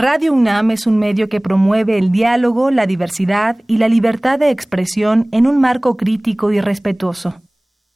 Radio UNAM es un medio que promueve el diálogo, la diversidad y la libertad de expresión en un marco crítico y respetuoso.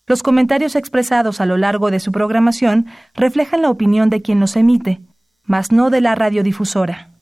Los comentarios expresados a lo largo de su programación reflejan la opinión de quien los emite, mas no de la radiodifusora.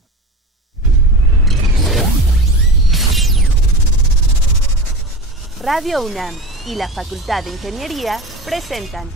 Radio UNAM y la Facultad de Ingeniería presentan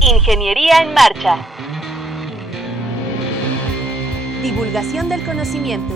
Ingeniería en Marcha. Divulgación del conocimiento.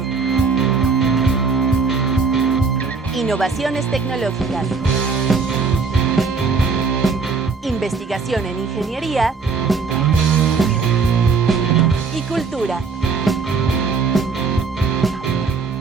Innovaciones tecnológicas. Investigación en ingeniería. Y cultura.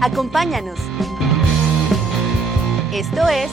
Acompáñanos. Esto es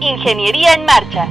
Ingeniería en Marcha.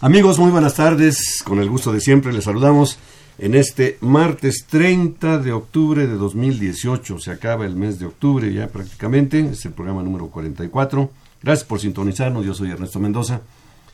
Amigos, muy buenas tardes. Con el gusto de siempre les saludamos en este martes 30 de octubre de 2018. Se acaba el mes de octubre ya prácticamente. Es el programa número 44. Gracias por sintonizarnos. Yo soy Ernesto Mendoza.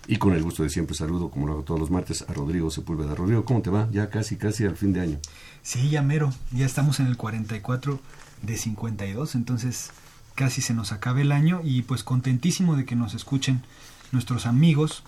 Y con el gusto de siempre saludo, como lo hago todos los martes, a Rodrigo Sepúlveda. Rodrigo, ¿cómo te va? Ya casi, casi al fin de año. Sí, ya mero. Ya estamos en el 44 de 52. Entonces casi se nos acaba el año. Y pues contentísimo de que nos escuchen nuestros amigos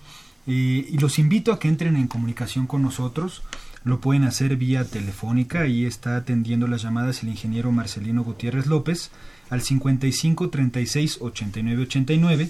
eh, y los invito a que entren en comunicación con nosotros. Lo pueden hacer vía telefónica. Ahí está atendiendo las llamadas el ingeniero Marcelino Gutiérrez López al 55 36 89 89.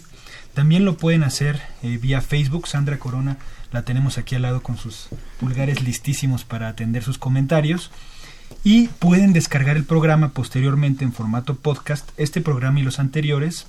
También lo pueden hacer eh, vía Facebook. Sandra Corona la tenemos aquí al lado con sus pulgares listísimos para atender sus comentarios. Y pueden descargar el programa posteriormente en formato podcast, este programa y los anteriores,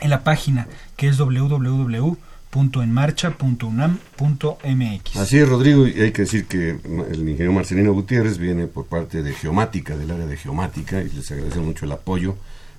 en la página que es www .enmarcha.unam.mx. Así es, Rodrigo, y hay que decir que el ingeniero Marcelino Gutiérrez viene por parte de Geomática, del área de Geomática, y les agradece mucho el apoyo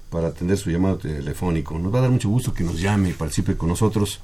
para atender su llamado telefónico. Nos va a dar mucho gusto que nos llame y participe con nosotros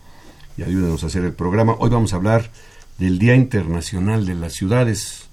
y ayúdenos a hacer el programa. Hoy vamos a hablar del Día Internacional de las Ciudades.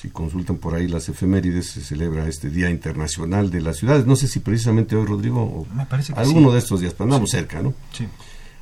Si consultan por ahí las efemérides, se celebra este Día Internacional de las Ciudades. No sé si precisamente hoy, Rodrigo, o Me parece que alguno sí. de estos días, pero andamos Sí. cerca, ¿no? Sí.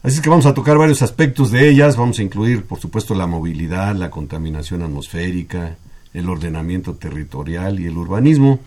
Así es que vamos a tocar varios aspectos de ellas. Vamos a incluir, por supuesto, la movilidad, la contaminación atmosférica, el ordenamiento territorial y el urbanismo.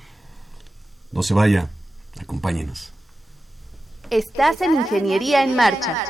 No se vaya, acompáñenos. Estás en Ingeniería en Marcha.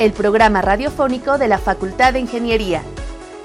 El programa radiofónico de la Facultad de Ingeniería.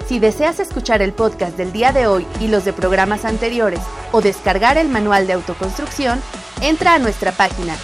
Si deseas escuchar el podcast del día de hoy y los de programas anteriores o descargar el manual de autoconstrucción, entra a nuestra página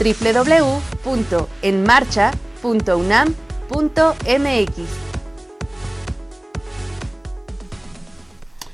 www.enmarcha.unam.mx.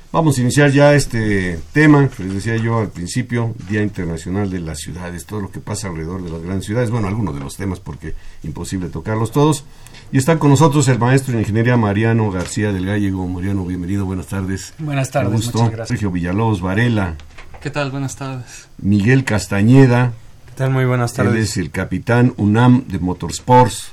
Vamos a iniciar ya este tema, les decía yo al principio, Día Internacional de las Ciudades, todo lo que pasa alrededor de las grandes ciudades, bueno, algunos de los temas porque imposible tocarlos todos. Y está con nosotros el maestro en ingeniería Mariano García del Gallego. Mariano, bienvenido, buenas tardes. Buenas tardes, Un gusto. muchas gracias. Sergio Villalobos Varela, ¿Qué tal? Buenas tardes. Miguel Castañeda, ¿Qué tal? Muy buenas Él es el capitán UNAM de Motorsports,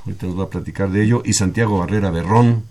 ahorita nos va a platicar de ello, y Santiago Barrera Berrón,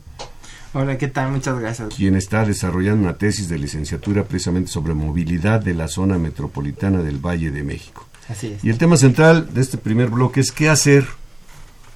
Hola, ¿qué tal? Muchas gracias. quien está desarrollando una tesis de licenciatura precisamente sobre movilidad de la zona metropolitana del Valle de México. Así es. Y el tema central de este primer bloque es qué hacer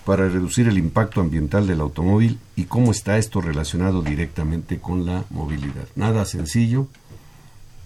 para reducir el impacto ambiental del automóvil y cómo está esto relacionado directamente con la movilidad. Nada sencillo.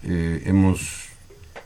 Eh, hemos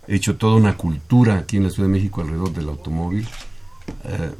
hecho toda una cultura aquí en la Ciudad de México alrededor del automóvil. Eh,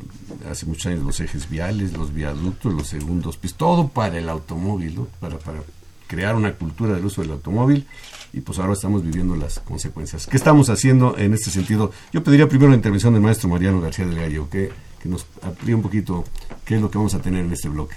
hace muchos años los ejes viales, los viaductos, los segundos pisos, todo para el automóvil, ¿no? para, para crear una cultura del uso del automóvil y pues ahora estamos viviendo las consecuencias. ¿Qué estamos haciendo en este sentido? Yo pediría primero la intervención del maestro Mariano García del Gallo, que, que nos amplíe un poquito qué es lo que vamos a tener en este bloque.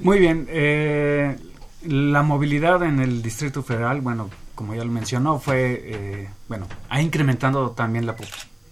Muy bien. eh, la movilidad en el Distrito Federal, bueno, como ya lo mencionó, fue, eh, bueno, ha incrementado también la po-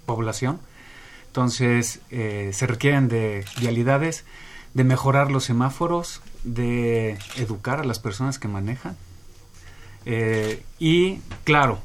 población. Entonces, eh, se requieren de vialidades, de mejorar los semáforos, de educar a las personas que manejan. Eh, y, claro,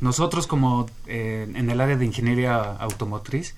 nosotros como en el área de ingeniería automotriz,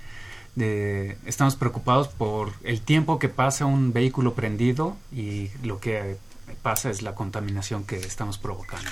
estamos preocupados por el tiempo que pasa un vehículo prendido y lo que pasa es la contaminación que estamos provocando.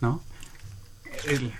¿No? El-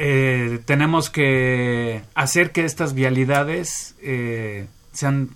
eh, tenemos que hacer que estas vialidades eh, sean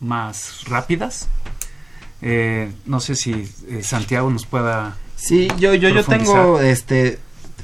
más rápidas. Eh, no sé si eh, Santiago nos pueda. Sí, yo, yo, yo tengo este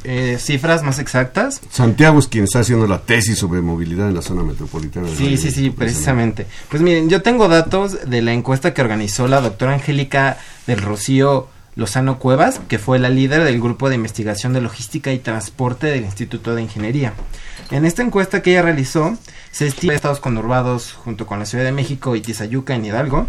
eh, cifras más exactas. Santiago es quien está haciendo la tesis sobre movilidad en la zona metropolitana. de Sí, Valle sí, sí, precisamente. Pues miren, yo tengo datos de la encuesta que organizó la doctora Angélica del Rocío Lozano Cuevas, que fue la líder del grupo de investigación de logística y transporte del Instituto de Ingeniería. En esta encuesta que ella realizó, se estima estados conurbados junto con la Ciudad de México y Tizayuca en Hidalgo,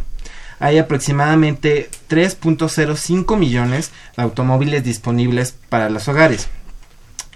hay aproximadamente 3.05 millones de automóviles disponibles para los hogares.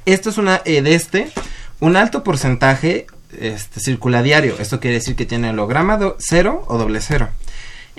Esto es una eh, de este, un alto porcentaje este, circula diario. Esto quiere decir que tiene holograma cero o doble cero.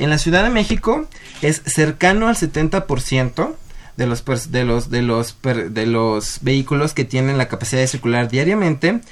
En la Ciudad de México es cercano al 70% de los, de, los, de, los, de los vehículos que tienen la capacidad de circular diariamente.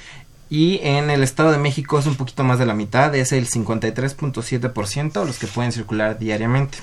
Y en el Estado de México es un poquito más de la mitad, es el 53.7% los que pueden circular diariamente.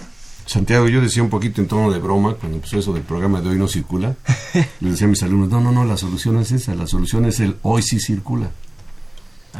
Santiago, yo decía un poquito en tono de broma cuando empezó eso del programa de hoy no circula. Le decía a mis alumnos, no, no, no, la solución es esa, la solución es el hoy sí circula.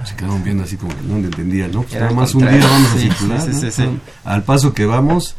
Se quedaron viendo así como que no le entendían, ¿no? Pues nada más un día vamos a Sí, circular, sí, sí. Al paso que vamos,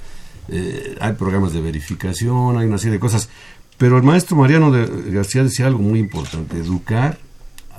eh, hay programas de verificación, hay una serie de cosas. Pero el maestro Mariano de García decía algo muy importante, educar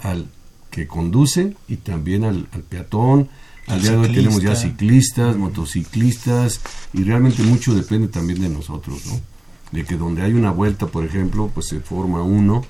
al que conduce y también al, al peatón. Al día de hoy tenemos ya ciclista. ciclistas, motociclistas y realmente mucho depende también de nosotros, ¿no? De que donde hay una vuelta, por ejemplo, pues se forma uno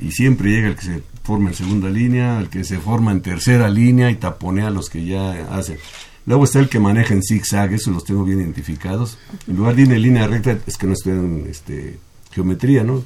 y siempre llega el que se forma en segunda línea, el que se forma en tercera línea y taponea a los que ya hacen. Luego está el que maneja en zigzag, eso los tengo bien identificados. En lugar de ir en línea recta, es que no estudian este, geometría, ¿no?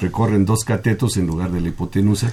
Recorren dos catetos en lugar de la hipotenusa.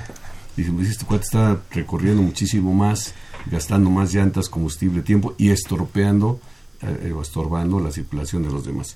Dicen, pues este cuate está recorriendo muchísimo más, gastando más llantas, combustible, tiempo y estropeando eh, estorbando la circulación de los demás.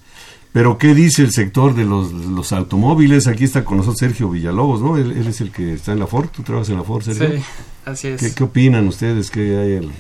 Pero ¿qué dice el sector de los, los automóviles? Aquí está con nosotros Sergio Villalobos, ¿no? Él, él es el que está en la Ford, tú trabajas en la Ford, Sergio. Sí, así es. ¿Qué, qué opinan ustedes? ¿Qué hay el-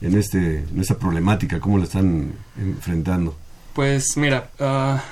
en, este, en esta problemática? ¿Cómo la están enfrentando? Pues mira, ah,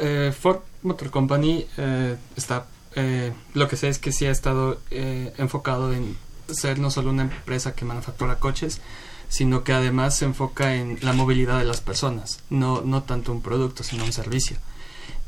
eh, Ford Motor Company eh, está, eh, lo que sé es que sí ha estado eh, enfocado en ser no solo una empresa que manufactura coches, sino que además se enfoca en la movilidad de las personas, no, no tanto un producto, sino un servicio.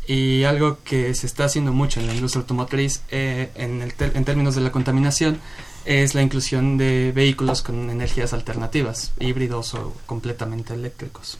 Y algo que se está haciendo mucho en la industria automotriz eh, en, en términos de la contaminación es la inclusión de vehículos con energías alternativas, híbridos o completamente eléctricos.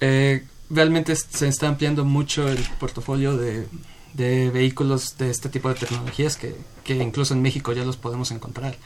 Eh, realmente se está ampliando mucho el portafolio de, de vehículos de este tipo de tecnologías que, que incluso en México ya los podemos encontrar.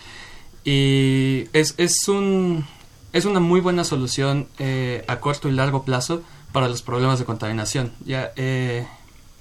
Y es, es, un, es una muy buena solución eh, a corto y largo plazo para los problemas de contaminación, ya, eh,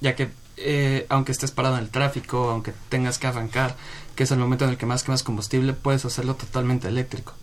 ya que eh, aunque estés parado en el tráfico, aunque tengas que arrancar, que es el momento en el que más quemas combustible, puedes hacerlo totalmente eléctrico.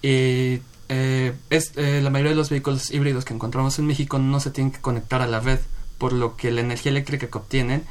Y es, la mayoría de los vehículos híbridos que encontramos en México no se tienen que conectar a la red, por lo que la energía eléctrica que obtienen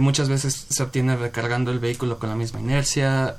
muchas veces se obtiene recargando el vehículo con la misma inercia.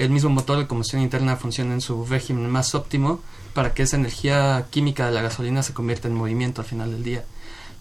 El mismo motor de combustión interna funciona en su régimen más óptimo para que esa energía química de la gasolina se convierta en movimiento al final del día.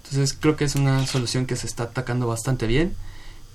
Entonces creo que es una solución que se está atacando bastante bien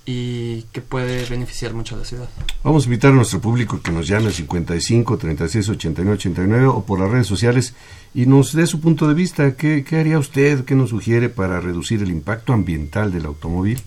y que puede beneficiar mucho a la ciudad. Vamos a invitar a nuestro público que nos llame al 55 36 89 89 o por las redes sociales y nos dé su punto de vista. ¿Qué, qué haría usted? ¿Qué nos sugiere para reducir el impacto ambiental del automóvil?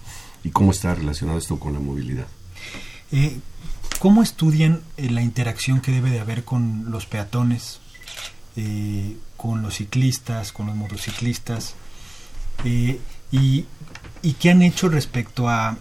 ¿Y cómo está relacionado esto con la movilidad? Eh, ¿Cómo estudian eh, la interacción que debe de haber con los peatones, eh, con los ciclistas, con los motociclistas? Eh, y, ¿Y qué han hecho respecto a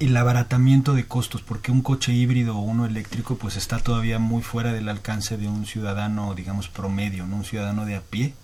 el abaratamiento de costos? Porque un coche híbrido o uno eléctrico pues está todavía muy fuera del alcance de un ciudadano, digamos, promedio, ¿no? un ciudadano de a pie.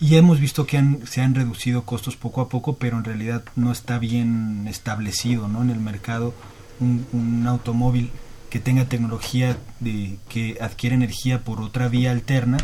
Y hemos visto que se han reducido costos poco a poco, pero en realidad no está bien establecido ¿no? en el mercado un, un automóvil que tenga tecnología de que adquiere energía por otra vía alterna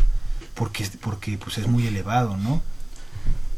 porque porque pues es muy elevado no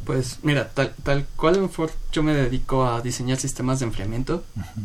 Pues mira, tal, tal cual en Ford yo me dedico a diseñar sistemas de enfriamiento,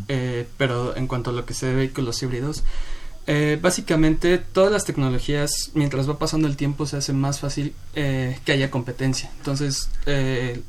eh, pero en cuanto a lo que sé de vehículos híbridos, eh, básicamente todas las tecnologías, mientras va pasando el tiempo, se hace más fácil eh, que haya competencia. Entonces, eh,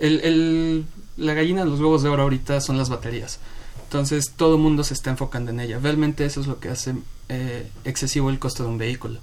el, el, la gallina de los huevos de oro ahorita son las baterías. Entonces todo el mundo se está enfocando en ella. Realmente eso es lo que hace eh, excesivo el costo de un vehículo.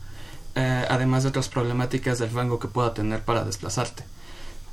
Eh, además de otras problemáticas del rango que pueda tener para desplazarte.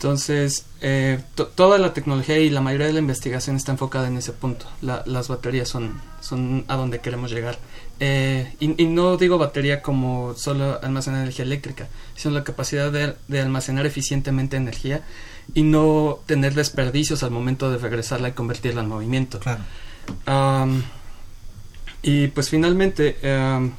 Entonces, eh, toda la tecnología y la mayoría de la investigación está enfocada en ese punto. las baterías son, son a donde queremos llegar. Eh, y, no digo batería como solo almacenar energía eléctrica, sino la capacidad de, almacenar eficientemente energía y no tener desperdicios al momento de regresarla y convertirla en movimiento. Claro. Y pues finalmente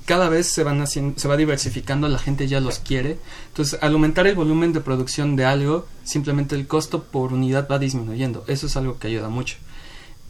cada vez se van haciendo, se va diversificando, la gente ya los quiere. Entonces, al aumentar el volumen de producción de algo, simplemente el costo por unidad va disminuyendo. Eso es algo que ayuda mucho.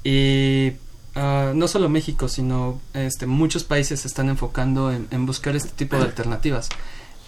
Y ah, no solo México, sino este, muchos países se están enfocando en, buscar este tipo de alternativas.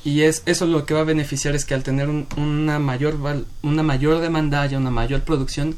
Y es eso lo que va a beneficiar es que al tener una mayor una mayor demanda, y una mayor producción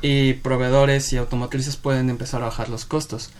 y proveedores y automotrices pueden empezar a bajar los costos.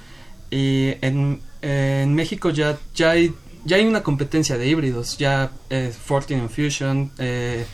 Y en, en México ya, ya, hay, ya hay una competencia de híbridos. Ya eh, Ford Fusion, eh,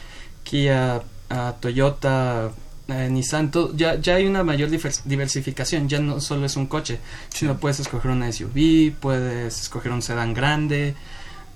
Kia, ah, Toyota, eh, Nissan, ya, ya hay una mayor diversificación. Ya no solo es un coche, sino puedes escoger una SUV, puedes escoger un sedán grande.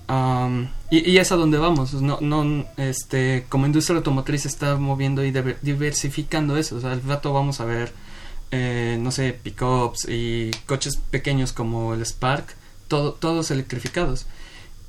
Um, y, y, es a donde vamos. No, no, este, como industria automotriz está moviendo y diversificando eso. Al rato vamos a ver eh, no sé, pickups y coches pequeños como el Spark, todo, todos electrificados.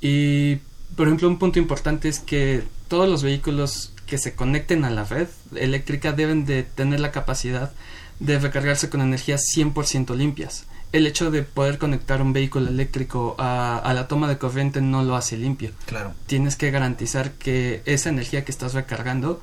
Y, por ejemplo, un punto importante es que todos los vehículos que se conecten a la red eléctrica deben de tener la capacidad de recargarse con energías 100% limpias. El hecho de poder conectar un vehículo eléctrico a, a, la toma de corriente no lo hace limpio. Claro. Tienes que garantizar que esa energía que estás recargando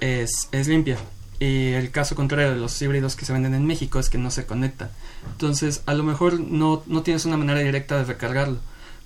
es, es limpia. Y el caso contrario de los híbridos que se venden en México es que no se conectan. Entonces, a lo mejor no, no tienes una manera directa de recargarlo,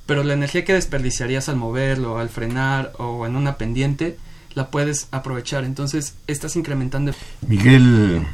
pero la energía que desperdiciarías al moverlo, al frenar o en una pendiente, la puedes aprovechar. Entonces, estás incrementando. Miguel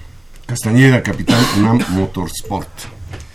Castañeda, capitán UNAM Motorsport.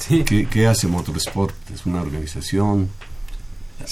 Sí. ¿Qué, ¿Qué hace Motorsport? ¿Es una organización?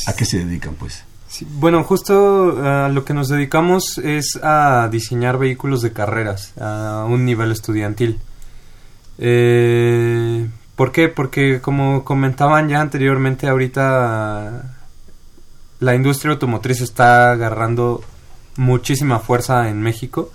¿A qué se dedican, pues? bueno, justo a lo que nos dedicamos es a diseñar vehículos de carreras a un nivel estudiantil. Eh, ¿Por qué? Porque como comentaban ya anteriormente, ahorita la industria automotriz está agarrando muchísima fuerza en México.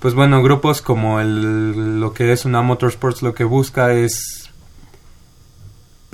Pues bueno, grupos como el, lo que es una Motorsports lo que busca es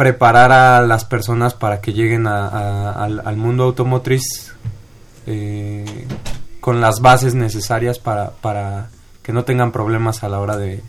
preparar a las personas para que lleguen al, mundo automotriz eh, con las bases necesarias para, para que no tengan problemas a la hora de...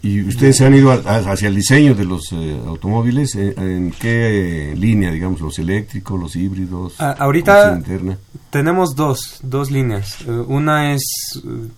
¿Y ustedes se han ido hacia el diseño de los eh, automóviles? Eh, ¿En qué línea, digamos, los eléctricos, los híbridos? Ah, ahorita tenemos dos, dos líneas. una es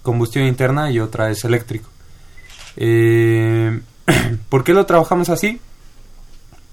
combustión interna y otra es eléctrico. ¿Por qué lo trabajamos así?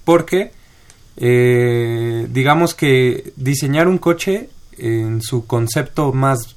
Porque eh, digamos que diseñar un coche en su concepto más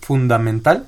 fundamental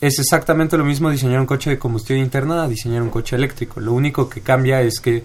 es exactamente lo mismo diseñar un coche de combustión interna a diseñar un coche eléctrico. Lo único que cambia es que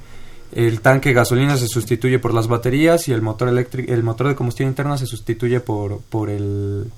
el tanque de gasolina se sustituye por las baterías y el motor eléctrico, el motor de combustión interna se sustituye por, por el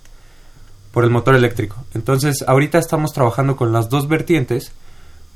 por el motor eléctrico. Entonces, ahorita estamos trabajando con las dos vertientes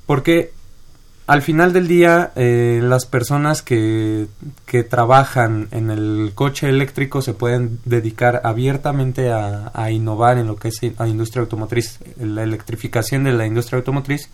porque al final del día, eh, las personas que, que, trabajan en el coche eléctrico se pueden dedicar abiertamente a, a, innovar en lo que es la industria automotriz, la electrificación de la industria automotriz,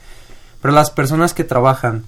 pero las personas que trabajan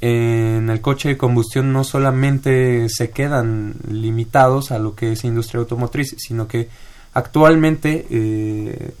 en el coche de combustión no solamente se quedan limitados a lo que es industria automotriz, sino que actualmente eh,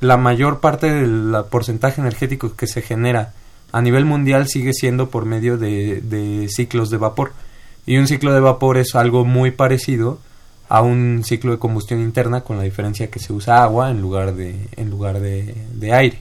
la mayor parte del porcentaje energético que se genera a nivel mundial sigue siendo por medio de, ciclos de vapor. Y un ciclo de vapor es algo muy parecido a un ciclo de combustión interna con la diferencia que se usa agua en lugar de, en lugar de, aire.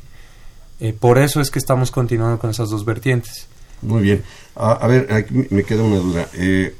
Eh, por eso es que estamos continuando con esas dos vertientes. Muy bien. A, ver, aquí me queda una duda. Eh,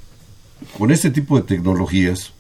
con este tipo de tecnologías,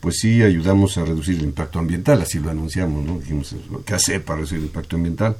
pues sí ayudamos a reducir el impacto ambiental, así lo anunciamos, ¿no? Dijimos, ¿qué hacer para reducir el impacto ambiental?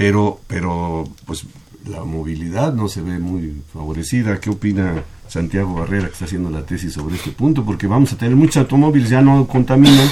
Pero, pero pues la movilidad no se ve muy favorecida. ¿Qué opina Santiago Barrera que está haciendo la tesis sobre este punto? Porque vamos a tener muchos automóviles, ya no contaminan,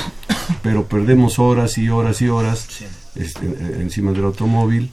pero perdemos horas y horas y horas Sí. este, eh, encima del automóvil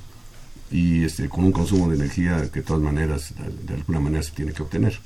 y este, con un consumo de energía que de todas maneras, de, alguna manera se tiene que obtener.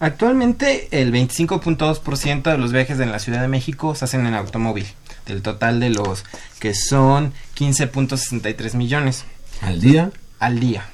Actualmente el 25.2% de los viajes en la Ciudad de México se hacen en automóvil, del total de los que son 15.63 millones Al día al día.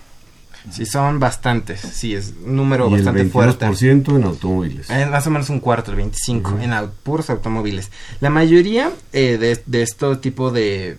Sí, son bastantes, sí, es un número y el bastante 22% fuerte. en automóviles. Es más o menos un cuarto, el 25, Ujú. en au- puros automóviles. La mayoría eh, de, de este tipo de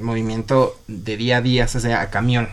movimiento de día a día se hace a camión.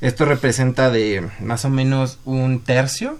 Esto representa de más o menos un tercio.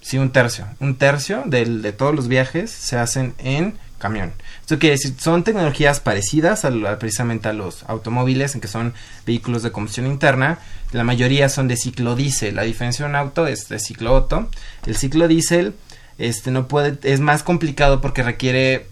Sí, un tercio. Un tercio del- de todos los viajes se hacen en camión. Esto quiere decir, son tecnologías parecidas a, precisamente a los automóviles, en que son vehículos de combustión interna. La mayoría son de ciclo diésel. La diferencia de un auto es de ciclo Otto. El ciclo diésel este, no puede, es más complicado porque requiere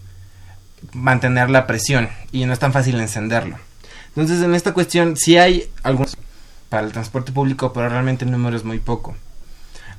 mantener la presión y no es tan fácil encenderlo. Entonces, en esta cuestión, sí hay algunos para el transporte público, pero realmente el número es muy poco.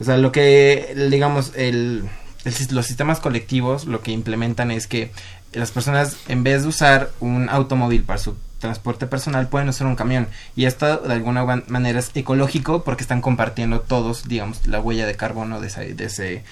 O sea, lo que, digamos, el, el los sistemas colectivos lo que implementan es que las personas, en vez de usar un automóvil para su transporte personal, pueden usar un camión. Y esto, de alguna man- manera, es ecológico porque están compartiendo todos, digamos, la huella de carbono de ese, de ese,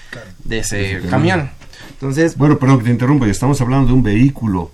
de ese camión. Entonces, Bueno, perdón que te interrumpa, estamos hablando de un vehículo,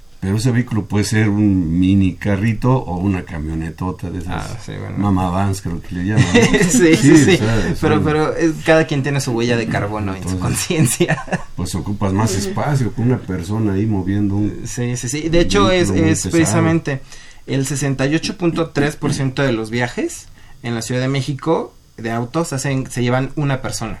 pero ese vehículo puede ser un mini carrito o una camionetota de esas Ah, sí, bueno. Mama Vans, creo que le llaman. sí, sí, sí. o sea, pero son- pero es- cada quien tiene su huella de carbono en su conciencia. Pues ocupas más espacio con una persona ahí moviendo un... Sí, sí, sí. De hecho, es, precisamente el 68.3% de los viajes en la Ciudad de México de autos hacen, se llevan una persona.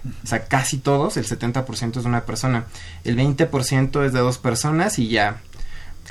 O sea, casi todos, el 70% es de una persona. El 20% es de dos personas y ya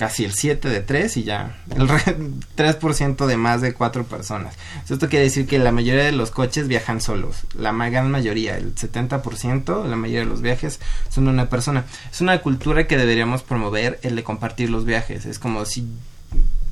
casi el 7 de 3 y ya el re- 3% de más de cuatro personas. Entonces, Esto quiere decir que la mayoría de los coches viajan solos. La gran mayoría, el 70%, la mayoría de los viajes son de una persona. Es una cultura que deberíamos promover, el de compartir los viajes. Es como si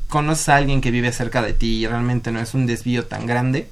conoces a alguien que vive cerca de ti y realmente no es un desvío tan grande,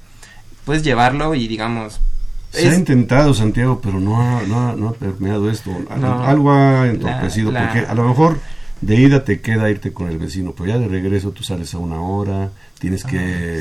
puedes llevarlo y digamos... Se ha intentado, Santiago, pero no ha, no ha, no ha permeado esto. No. Algo ha entorpecido, la- porque a lo mejor de ida te queda irte con el vecino, pero ya de regreso tú sales a una hora, tienes que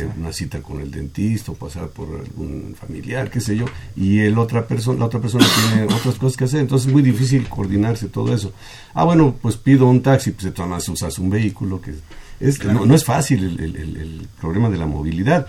Ah, sí. una cita con el dentista o pasar por algún familiar, qué sé yo, y el otra persona, la otra persona tiene otras cosas que hacer, entonces es muy difícil coordinarse todo eso. Ah, bueno, pues pido un taxi, pues entonces usas un vehículo que es, no, no es fácil el, el- el- el problema de la movilidad.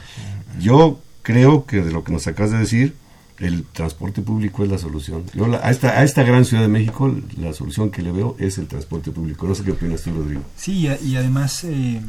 Yo creo que de lo que nos acabas de decir, el transporte público es la solución. Yo la- a, esta, a esta gran Ciudad de México, la solución que le veo es el transporte público. No sé qué opinas tú, Rodrigo. Sí, y, a- y además eh,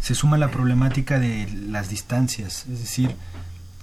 se suma la problemática de las distancias, es decir,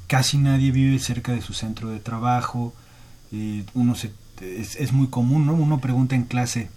casi nadie vive cerca de su centro de trabajo, eh, uno se, es, es muy común, ¿no? Uno pregunta en clase,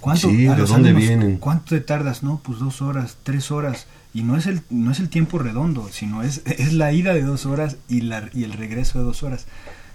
¿cuánto, Sí, ¿de dónde alumnos, vienen? ¿cuánto te tardas? No, pues dos horas, tres horas, y no es el, no es el tiempo redondo, sino es, es la ida de dos horas y, la, y el regreso de dos horas.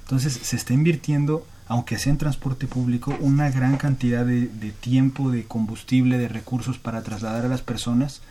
Entonces se está invirtiendo, aunque sea en transporte público, una gran cantidad de, de tiempo, de combustible, de recursos para trasladar a las personas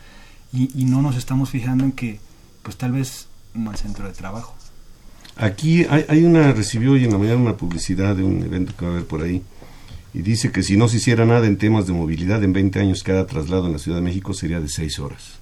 y, y no nos estamos fijando en que, pues tal vez no el centro de trabajo. Aquí hay, hay una, recibió hoy en la mañana una publicidad de un evento que va a haber por ahí. Y dice que si no se hiciera nada en temas de movilidad, en 20 años cada traslado en la Ciudad de México sería de 6 horas.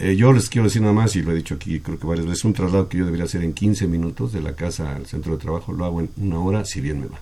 Eh, yo les quiero decir nada más, y lo he dicho aquí creo que varias veces, un traslado que yo debería hacer en 15 minutos de la casa al centro de trabajo, lo hago en una hora, si bien me va.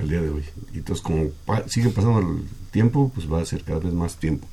El día de hoy. Y entonces, como sigue pasando el tiempo, pues va a ser cada vez más tiempo.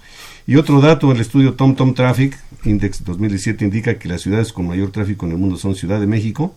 Y otro dato, el estudio TomTom Traffic Index 2017 indica que las ciudades con mayor tráfico en el mundo son Ciudad de México,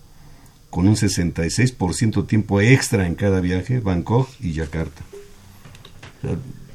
con un 66% tiempo extra en cada viaje, Bangkok y Yakarta.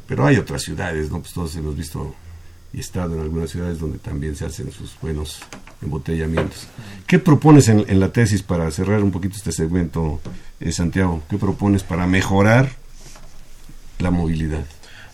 Pero hay otras ciudades, ¿no? Pues todos hemos visto y estado en algunas ciudades donde también se hacen sus buenos embotellamientos. ¿Qué propones en, en la tesis para cerrar un poquito este segmento, eh, Santiago? ¿Qué propones para mejorar la movilidad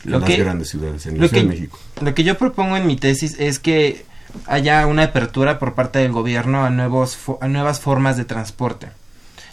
en Lo las que- grandes ciudades, en la Ciudad que- de México? Lo que yo propongo en mi tesis es que haya una apertura por parte del gobierno a, nuevos a nuevas formas de transporte.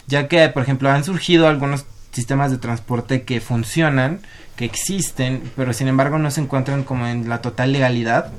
Ya que, por ejemplo, han surgido algunos sistemas de transporte que funcionan, existen, pero sin embargo no se encuentran como en la total legalidad.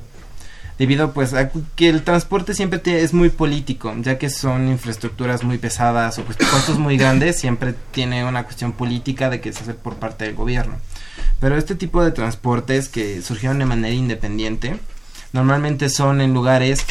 Debido pues a que el transporte siempre es muy político, ya que son infraestructuras muy pesadas o pues, costos muy grandes, siempre tiene una cuestión política de que se hace por parte del gobierno. Pero este tipo de transportes que surgieron de manera independiente, normalmente son en lugares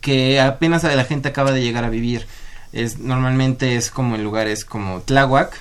que apenas la gente acaba de llegar a vivir. Es, normalmente es como en lugares como Tláhuac,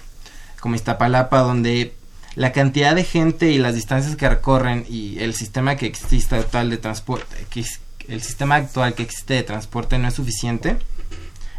como Iztapalapa, donde la cantidad de gente y las distancias que recorren y el sistema que existe actual de transporte, que el sistema actual que existe de transporte no es suficiente.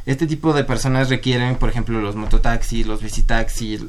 Este tipo de personas requieren, por ejemplo, los mototaxis, los bicitaxis,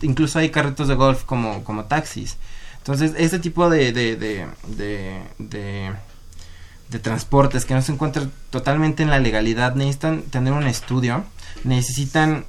incluso hay carretos de golf como, como taxis. Entonces, este tipo de, de, de, de, de transportes que no se encuentran totalmente en la legalidad necesitan tener un estudio, necesitan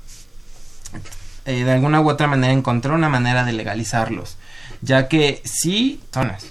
eh, de alguna u otra manera encontrar una manera de legalizarlos, ya que sí, zonas,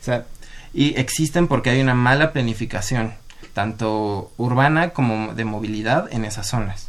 o sea, y existen porque hay una mala planificación, tanto urbana como de movilidad en esas zonas.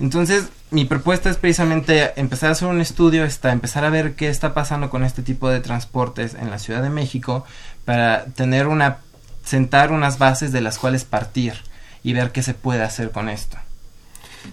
Entonces, mi propuesta es precisamente empezar a hacer un estudio, hasta empezar a ver qué está pasando con este tipo de transportes en la Ciudad de México, para tener una, sentar unas bases de las cuales partir y ver qué se puede hacer con esto.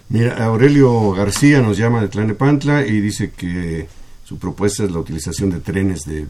Mira, Aurelio García nos llama de Tlanepantla y dice que su propuesta es la utilización de trenes de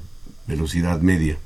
velocidad media.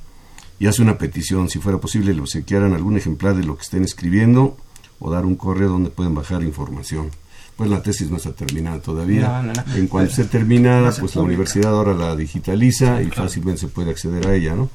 Y hace una petición, si fuera posible, le obsequiaran algún ejemplar de lo que estén escribiendo o dar un correo donde pueden bajar información. Pues la tesis no está terminada todavía. En cuanto esté terminada, pues la universidad ahora la digitaliza y fácilmente se puede acceder a ella, ¿no?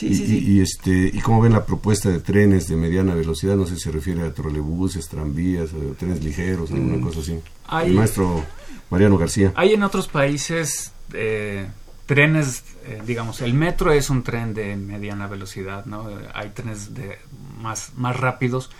Y, este y como ven la propuesta de trenes de mediana velocidad, no sé si se refiere a trolebuses, tranvías, trenes ligeros, alguna mm. cosa así. El maestro Mariano García. Hay en otros países eh, trenes, eh, digamos, el metro es un tren de mediana velocidad, ¿no? Hay trenes de más, más rápidos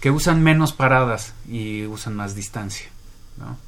que usan menos paradas y usan más distancia, ¿no?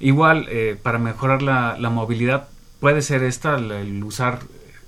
Igual, eh, para mejorar la, la, movilidad, puede ser esta, el usar,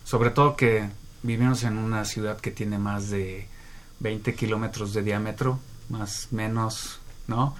sobre todo que vivimos en una ciudad que tiene más de 20 kilómetros de diámetro, más menos, ¿no?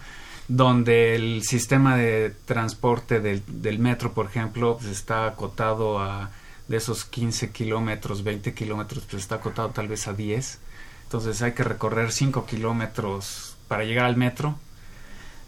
Donde el sistema de transporte del, del metro, por ejemplo, pues está acotado a de esos 15 kilómetros, 20 kilómetros, pues está acotado tal vez a 10. Entonces hay que recorrer 5 kilómetros para llegar al metro.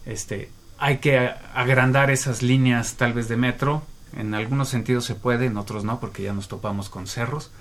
Este, hay que agrandar esas líneas tal vez de metro. En algunos sentidos se puede, en otros no, porque ya nos topamos con cerros.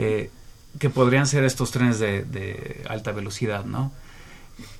Eh, que podrían ser estos trenes de, alta velocidad, ¿no?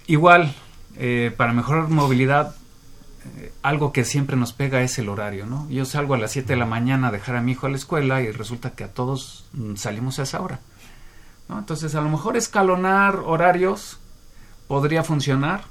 Igual, eh, para mejorar movilidad, eh, algo que siempre nos pega es el horario, ¿no? Yo salgo a las 7 de la mañana a dejar a mi hijo a la escuela y resulta que a todos mm, salimos a esa hora, ¿no? Entonces, a lo mejor escalonar horarios podría funcionar,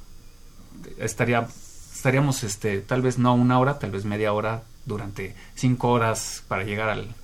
estaría, estaríamos, este, tal vez no una hora, tal vez media hora durante cinco horas para llegar al,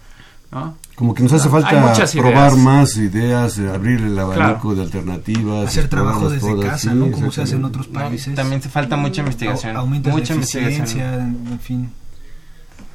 como que nos hace falta probar más ideas, eh, abrir el abanico de alternativas. Hacer trabajo desde casa, ¿no? Como se hace en otros países. también se falta mucha investigación. mucha investigación. en fin.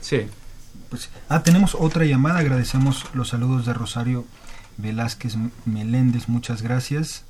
Sí. Pues, ah, tenemos otra llamada. Agradecemos los saludos de Rosario Velázquez Meléndez. Muchas gracias.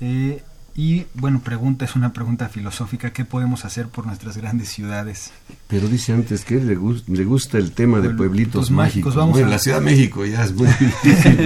Eh, y bueno, pregunta, es una pregunta filosófica, ¿qué podemos hacer por nuestras grandes ciudades? Pero dice antes que le, le gusta el tema de pueblitos mágicos. Vamos bueno, la Ciudad de México ya es muy difícil,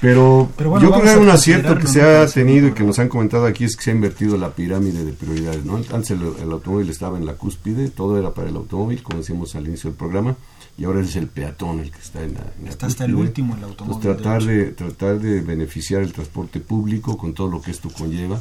pero, yo creo que hay un acierto que se ha tenido y que nos han comentado aquí es que se ha invertido la pirámide de prioridades. ¿no? Antes el, el automóvil estaba en la cúspide, todo era para el automóvil, como decíamos al inicio del programa y ahora es el peatón el que está en la, está hasta el último el automóvil tratar de, tratar de beneficiar el transporte público con todo lo que esto conlleva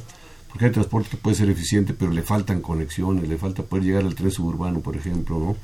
porque hay transporte que puede ser eficiente pero le faltan conexiones le falta poder llegar al tren suburbano por ejemplo no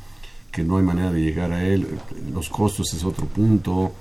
que no hay manera de llegar a él los costos es otro punto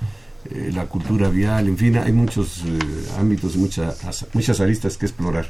eh, la cultura vial en fin hay muchos eh, ámbitos muchas muchas aristas que explorar.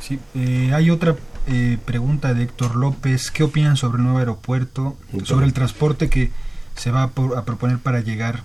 Sí eh, hay otra eh, pregunta de Héctor López, ¿qué opinan sobre el nuevo aeropuerto, sobre el transporte que se va a, proponer para llegar?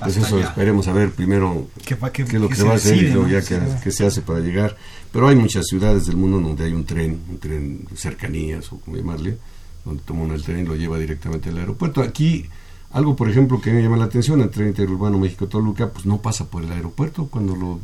Pues eso esperemos a ver primero qué, es lo que, se, va a hacer y luego ya qué se hace para llegar. Pero hay muchas ciudades del mundo donde hay un tren, un tren cercanías o como llamarle, donde toma uno el tren y lo lleva directamente al aeropuerto. Aquí algo, por ejemplo, que me llama la atención, el tren interurbano México-Toluca, pues no pasa por el aeropuerto. Cuando lo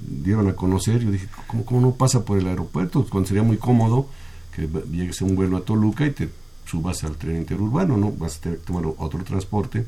dieron a conocer, yo dije, ¿cómo, ¿cómo, no pasa por el aeropuerto? Cuando sería muy cómodo que llegues a un vuelo a Toluca y te subas al tren interurbano, ¿no? Vas a tener que tomar otro transporte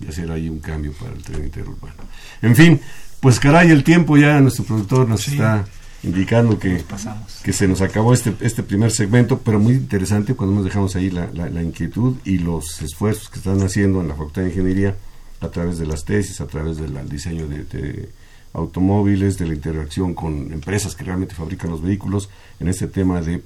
y hacer ahí un cambio para el tren interurbano. En fin, pues caray, el tiempo ya nuestro productor nos está indicando que, pasamos. que se nos acabó este, este primer segmento, pero muy interesante cuando nos dejamos ahí la, la- la inquietud y los esfuerzos que están haciendo en la Facultad de Ingeniería a través de las tesis, a través del diseño de, de automóviles, de la interacción con empresas que realmente fabrican los vehículos en este tema de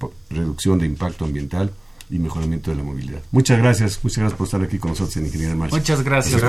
reducción de impacto ambiental y mejoramiento de la movilidad. Muchas gracias, muchas gracias por estar aquí con nosotros en Ingeniería en Marcha. Muchas gracias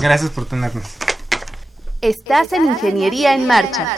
gracias por tenernos. Estás en Ingeniería en Marcha.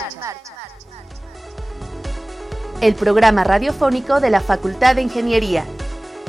El programa radiofónico de la Facultad de Ingeniería.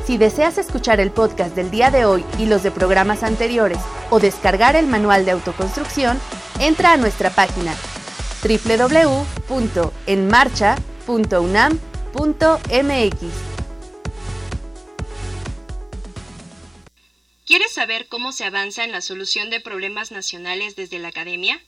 Si deseas escuchar el podcast del día de hoy y los de programas anteriores o descargar el manual de autoconstrucción, entra a nuestra página www.enmarcha.unam.mx. ¿Quieres saber cómo se avanza en la solución de problemas nacionales desde la academia?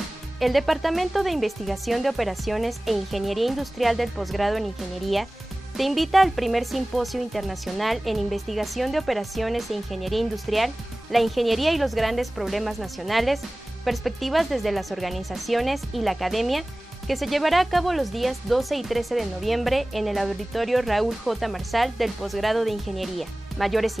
El Departamento de Investigación de Operaciones e Ingeniería Industrial del Posgrado en Ingeniería te invita al primer simposio internacional en investigación de operaciones e ingeniería industrial, la ingeniería y los grandes problemas nacionales, perspectivas desde las organizaciones y la academia, que se llevará a cabo los días 12 y 13 de noviembre en el auditorio Raúl J. Marsal del Posgrado de Ingeniería. Mayores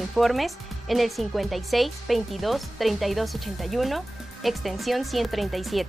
informes en el 56 22 32 81, extensión 137.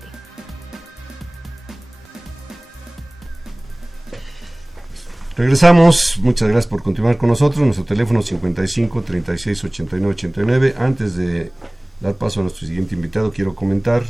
Regresamos, muchas gracias por continuar con nosotros. Nuestro teléfono 55 36 89 89. Antes de dar paso a nuestro siguiente invitado, quiero comentar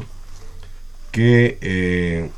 que eh,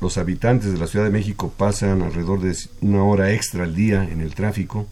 los habitantes de la Ciudad de México pasan alrededor de una hora extra al día en el tráfico,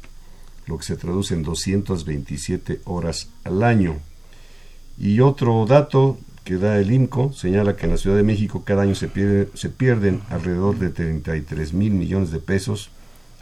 lo que se traduce en 227 horas al año. Y otro dato que da el IMCO señala que en la Ciudad de México cada año se, pierde- se pierden alrededor de 33 mil millones de pesos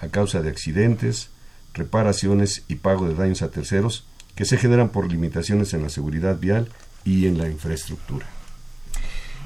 a causa de accidentes, reparaciones y pago de daños a terceros que se generan por limitaciones en la seguridad vial y en la infraestructura.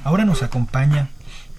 Ahora nos acompaña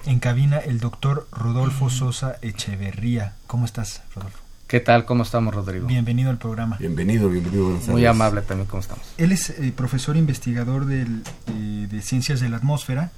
en cabina el doctor Rodolfo Sosa Echeverría. ¿Cómo estás, Rodolfo? ¿Qué tal? ¿Cómo estamos, Rodrigo? Bienvenido al programa. Bienvenido, bienvenido, buenas Muy tardes. amable también, ¿cómo estamos? Él es eh, profesor investigador del, eh, de Ciencias de la Atmósfera,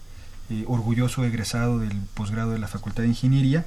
eh, orgulloso egresado del posgrado de la Facultad de Ingeniería,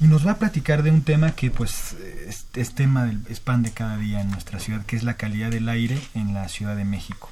y nos va a platicar de un tema que pues es, tema del es pan de cada día en nuestra ciudad, que es la calidad del aire en la Ciudad de México.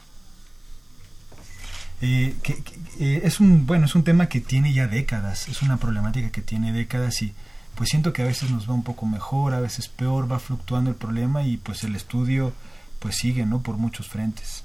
Eh, que- eh, es un bueno es un tema que tiene ya décadas, es una problemática que tiene décadas y pues siento que a veces nos va un poco mejor, a veces peor, va fluctuando el problema y pues el estudio pues sigue, ¿no? Por muchos frentes.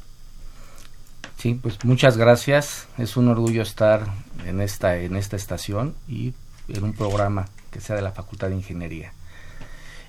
Sí, pues muchas gracias. Es un orgullo estar en esta en esta estación y en un programa que sea de la Facultad de Ingeniería.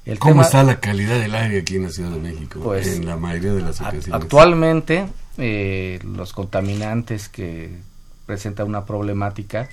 El ¿Cómo tema- está la calidad del aire aquí en la Ciudad de México? Pues, en la mayoría de las ocasiones. Actualmente, eh, los contaminantes que presentan una problemática,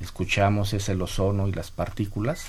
escuchamos, es el ozono y las partículas.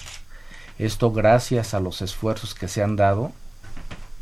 Esto gracias a los esfuerzos que se han dado,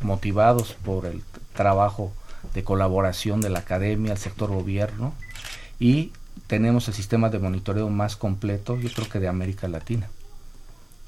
motivados por el trabajo de colaboración de la academia, el sector gobierno, y tenemos el sistema de monitoreo más completo, yo creo que de América Latina.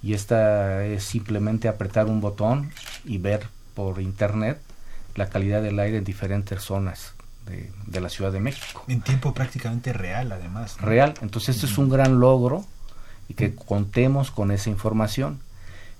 Y esta es simplemente apretar un botón y ver por internet la calidad del aire en diferentes zonas de, de la Ciudad de México. En tiempo prácticamente real, además. ¿no? Real. Entonces, este es un gran logro y que contemos con esa información.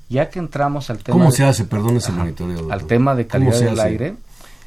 Ya que entramos al tema. ¿Cómo de- se hace? Perdón ese Ajá. monitoreo. doctor. Al tema de ¿Cómo calidad del hace? aire,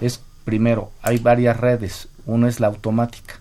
es primero, hay varias redes. Una es la automática.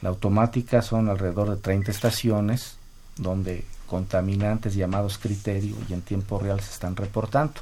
La automática son alrededor de 30 estaciones donde contaminantes llamados criterio y en tiempo real se están reportando.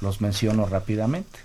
Los menciono rápidamente.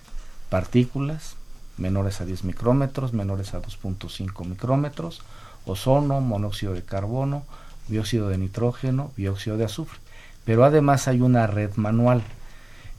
Partículas menores a 10 micrómetros, menores a 2.5 micrómetros, ozono, monóxido de carbono, dióxido de nitrógeno, dióxido de azufre. Pero además hay una red manual,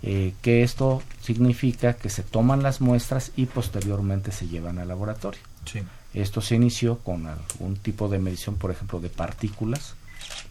eh, que esto significa que se toman las muestras y posteriormente se llevan al laboratorio. Sí. Esto se inició con algún tipo de medición, por ejemplo, de partículas,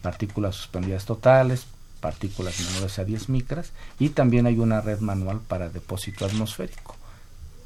partículas suspendidas totales, partículas menores a 10 micras, y también hay una red manual para depósito atmosférico,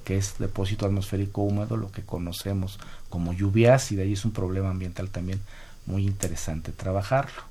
que es depósito atmosférico húmedo, lo que conocemos como lluvia ácida, y es un problema ambiental también muy interesante trabajarlo.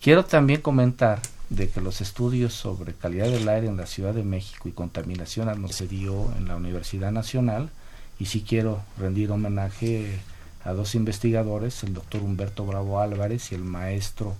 Quiero también comentar de que los estudios sobre calidad del aire en la Ciudad de México y contaminación se dio en la Universidad Nacional y sí quiero rendir homenaje a dos investigadores, el doctor Humberto Bravo Álvarez y el maestro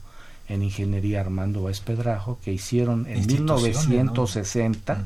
en ingeniería Armando Báez Pedrajo, que hicieron en 1960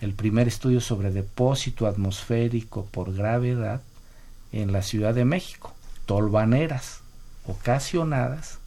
el primer estudio sobre depósito atmosférico por gravedad en la Ciudad de México, tolvaneras ocasionadas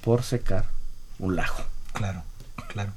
por secar un lago. Claro, claro.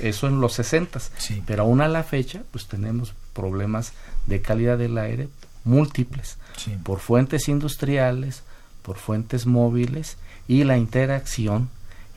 Eso en los 60, sí. pero aún a la fecha pues tenemos problemas de calidad del aire múltiples por fuentes industriales, por fuentes móviles y la interacción.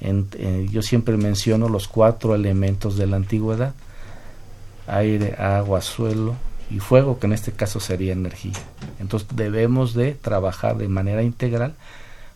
En, eh, yo siempre menciono los cuatro elementos de la antigüedad, aire, agua, suelo y fuego, que en este caso sería energía. Entonces debemos de trabajar de manera integral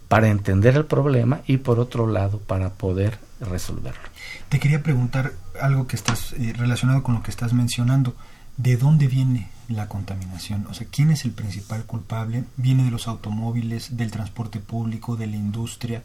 para entender el problema y por otro lado para poder resolverlo. Te quería preguntar algo que estás eh, relacionado con lo que estás mencionando. ¿De dónde viene la contaminación? O sea, ¿quién es el principal culpable? ¿Viene de los automóviles, del transporte público, de la industria?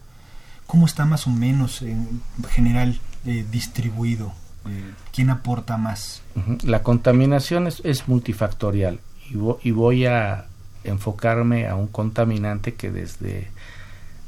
¿Cómo está más o menos en general eh, distribuido? Eh, ¿Quién aporta más? La contaminación es, multifactorial y, y, voy a enfocarme a un contaminante que desde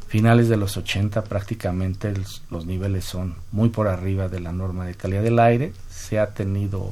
finales de los 80 prácticamente los niveles son muy por arriba de la norma de calidad del aire. Se ha tenido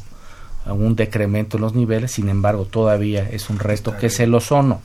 un decremento en los niveles, sin embargo todavía es un resto que es el ozono.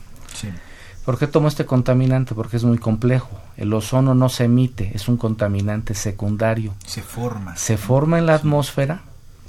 ¿Por qué tomo este contaminante? Porque es muy complejo. El ozono no se emite, es un contaminante secundario. Se forma. Se forma en la atmósfera,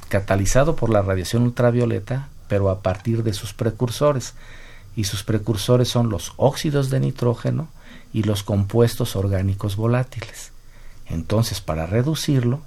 catalizado por la radiación ultravioleta, pero a partir de sus precursores. Y sus precursores son los óxidos de nitrógeno y los compuestos orgánicos volátiles. Entonces, para reducirlo,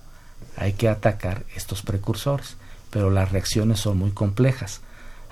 hay que atacar estos precursores pero las reacciones son muy complejas.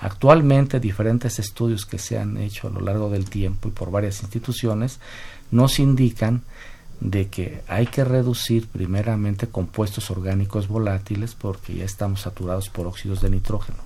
Actualmente diferentes estudios que se han hecho a lo largo del tiempo y por varias instituciones nos indican de que hay que reducir primeramente compuestos orgánicos volátiles porque ya estamos saturados por óxidos de nitrógeno.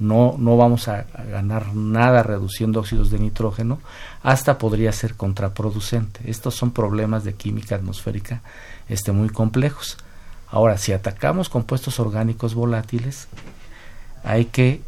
No, no vamos a, ganar nada reduciendo óxidos de nitrógeno, hasta podría ser contraproducente. Estos son problemas de química atmosférica este, muy complejos. Ahora, si atacamos compuestos orgánicos volátiles, hay que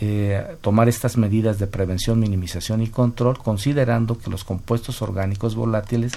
eh, tomar estas medidas de prevención, minimización y control, considerando que los compuestos orgánicos volátiles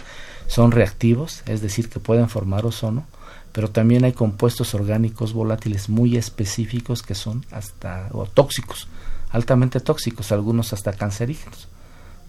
son reactivos, es decir, que pueden formar ozono, pero también hay compuestos orgánicos volátiles muy específicos que son hasta o tóxicos, altamente tóxicos, algunos hasta cancerígenos.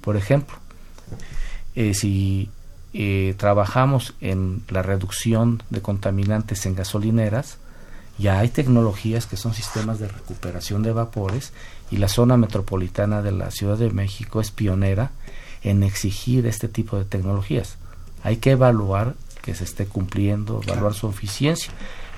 Por ejemplo, eh, si eh, trabajamos en la reducción de contaminantes en gasolineras, ya hay tecnologías que son sistemas de recuperación de vapores y la zona metropolitana de la Ciudad de México es pionera en exigir este tipo de tecnologías. Hay que evaluar que se esté cumpliendo, evaluar su eficiencia,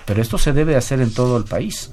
pero esto se debe hacer en todo el país,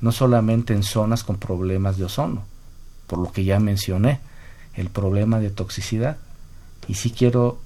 no solamente en zonas con problemas de ozono, por lo que ya mencioné, el problema de toxicidad. Y sí quiero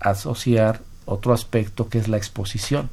asociar otro aspecto que es la exposición.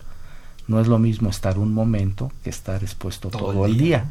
No es lo mismo estar un momento que estar expuesto todo, el día.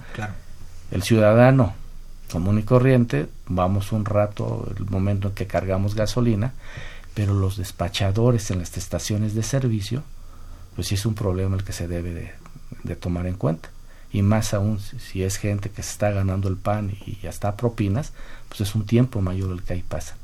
El ciudadano común y corriente, vamos un rato, el momento en que cargamos gasolina, pero los despachadores en las estaciones de servicio, pues sí es un problema el que se debe de, de tomar en cuenta. Y más aún si es gente que se está ganando el pan y ya está propinas, pues es un tiempo mayor el que ahí pasan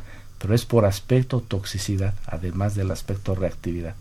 pero es por aspecto toxicidad, además del aspecto reactividad.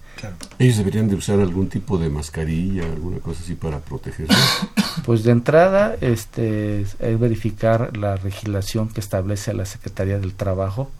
¿Ellos deberían de usar algún tipo de mascarilla, alguna cosa así para protegerse? Pues de entrada este, es verificar la legislación que establece la Secretaría del Trabajo,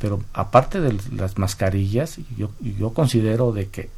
pero aparte de las mascarillas, yo, yo considero de que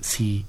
si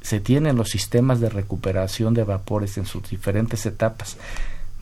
se tienen los sistemas de recuperación de vapores en sus diferentes etapas,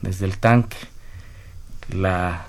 desde el tanque, la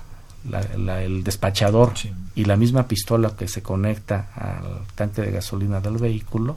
el despachador y la misma pistola que se conecta al tanque de gasolina del vehículo,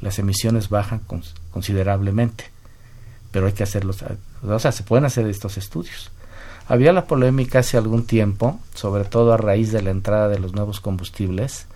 las emisiones bajan considerablemente. Pero hay que hacerlos, o sea, se pueden hacer estos estudios. Había la polémica hace algún tiempo, sobre todo a raíz de la entrada de los nuevos combustibles,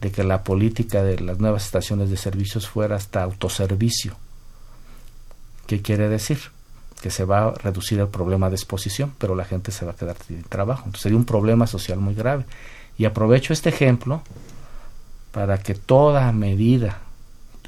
de que la política de las nuevas estaciones de servicios fuera hasta autoservicio. ¿Qué quiere decir? Que se va a reducir el problema de exposición, pero la gente se va a quedar sin trabajo. Entonces sería un problema social muy grave. Y aprovecho este ejemplo para que toda medida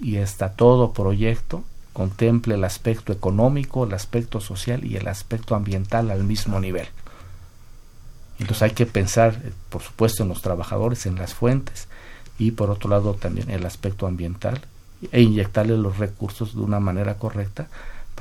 y hasta todo proyecto contemple el aspecto económico, el aspecto social y el aspecto ambiental al mismo nivel. Entonces hay que pensar, eh, por supuesto, en los trabajadores, en las fuentes y por otro lado también el aspecto ambiental e inyectarle los recursos de una manera correcta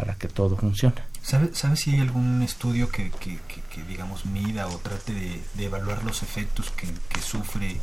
para que todo funcione. ¿Sabe, ¿Sabe si hay algún estudio que, que, que, digamos, mida o trate de, de evaluar los efectos que, que, sufre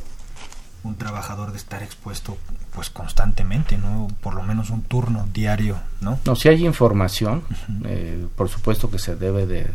un trabajador de estar expuesto pues constantemente, ¿no? Por lo menos un turno diario, ¿no? No, si hay información, eh, por supuesto que se debe de,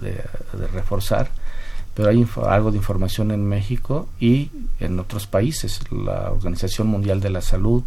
de, de reforzar, pero hay algo de información en México y en otros países. La Organización Mundial de la Salud,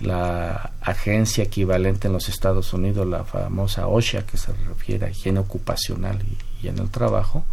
la agencia equivalente en los Estados Unidos, la famosa OSHA, que se refiere a higiene ocupacional y, y en el trabajo,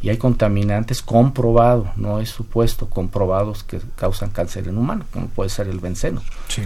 y hay contaminantes comprobados, no es supuesto, comprobados que causan cáncer en humano, como puede ser el benceno. Sí.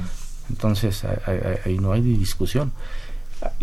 Entonces, ahí, ahí no hay discusión.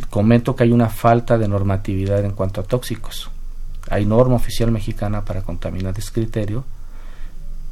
Comento que hay una falta de normatividad en cuanto a tóxicos. Hay norma oficial mexicana para contaminantes criterio,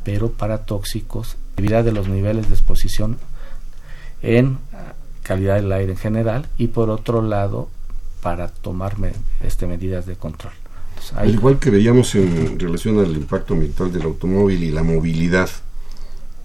pero para tóxicos, debido de los niveles de exposición en calidad del aire en general y por otro lado para tomar me, este, medidas de control. Entonces, Al igual que veíamos en relación al impacto ambiental del automóvil y la movilidad,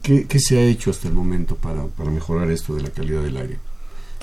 ¿qué, qué se ha hecho hasta el momento para, para, mejorar esto de la calidad del aire?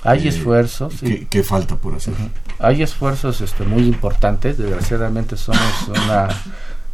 Hay eh, esfuerzos. ¿qué, ¿qué, falta por hacer? Uh -huh. Hay esfuerzos este, muy importantes. Desgraciadamente somos una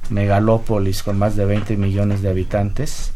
megalópolis con más de 20 millones de habitantes.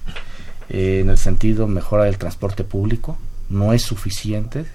Eh, en el sentido mejora del transporte público, no es suficiente,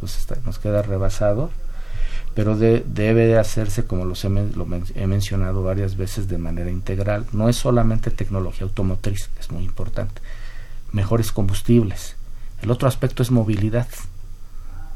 pues nos queda rebasado, pero de, debe de hacerse, como los he, lo he, mencionado varias veces, de manera integral. No es solamente tecnología automotriz, es muy importante. Mejores combustibles. El otro aspecto es movilidad.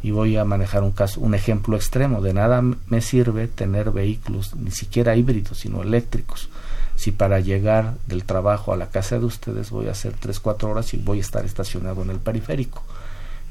Y voy a manejar un caso, un ejemplo extremo. De nada me sirve tener vehículos, ni siquiera híbridos, sino eléctricos. Si para llegar del trabajo a la casa de ustedes voy a hacer 3, 4 horas y voy a estar estacionado en el periférico.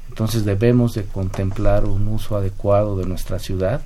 Entonces debemos de contemplar un uso adecuado de nuestra ciudad,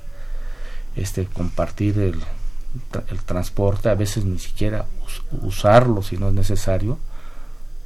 este, compartir el, el transporte, a veces ni siquiera us, usarlo si no es necesario.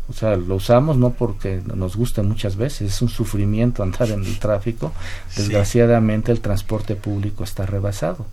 O sea, lo usamos no porque nos guste muchas veces, es un sufrimiento andar en el tráfico. Desgraciadamente el transporte público está rebasado.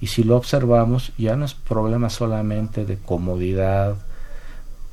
Y si lo observamos, ya no es problema solamente de comodidad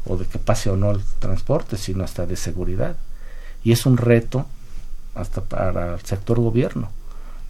o de que pase o no el transporte, sino hasta de seguridad y es un reto hasta para el sector gobierno.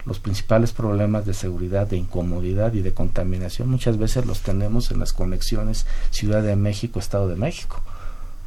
Los principales problemas de seguridad, de incomodidad y de contaminación muchas veces los tenemos en las conexiones Ciudad de México, Estado de México.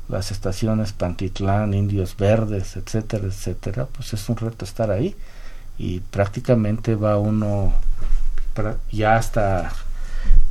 Las estaciones Pantitlán, Indios Verdes, etcétera, etcétera, pues es un reto estar ahí y prácticamente va uno ya hasta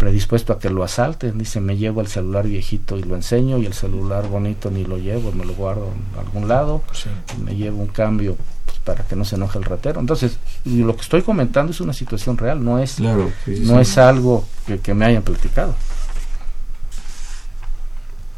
predispuesto a que lo asalten. Dice, me llevo el celular viejito y lo enseño, y el celular bonito ni lo llevo, me lo guardo en algún lado, sí. me llevo un cambio pues, para que no se enoje el ratero. Entonces, lo que estoy comentando es una situación real, no es, claro, sí, no es algo que, que me hayan platicado.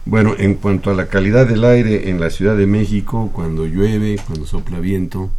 Bueno, en cuanto a la calidad del aire en la Ciudad de México, cuando llueve, cuando sopla viento,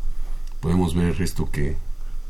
podemos ver esto que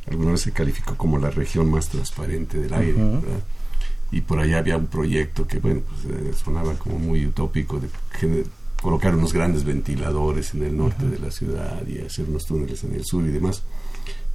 alguna vez se calificó como la región más transparente del aire, uh -huh. ¿verdad? Y por allá había un proyecto que bueno pues, eh, sonaba como muy utópico de colocar unos grandes ventiladores en el norte de la ciudad y hacer unos túneles en el sur y demás.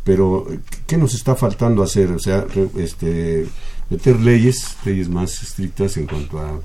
Pero qué nos está faltando hacer o sea este meter leyes leyes más estrictas en cuanto a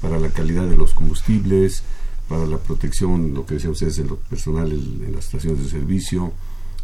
para la calidad de los combustibles para la protección lo que decían ustedes en lo personal en, en las estaciones de servicio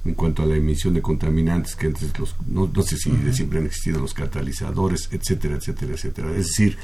en cuanto a la emisión de contaminantes que antes los no, no sé si uh -huh. de siempre han existido los catalizadores etcétera etcétera etcétera es decir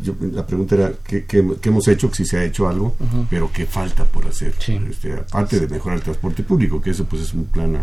yo, la pregunta era ¿qué, qué, qué hemos hecho si se ha hecho algo uh -huh. pero qué falta por hacer sí. este, aparte de mejorar el transporte público que eso pues es un plan a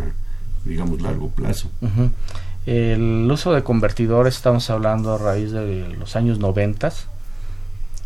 digamos largo plazo uh -huh. el uso de convertidores estamos hablando a raíz de los años noventas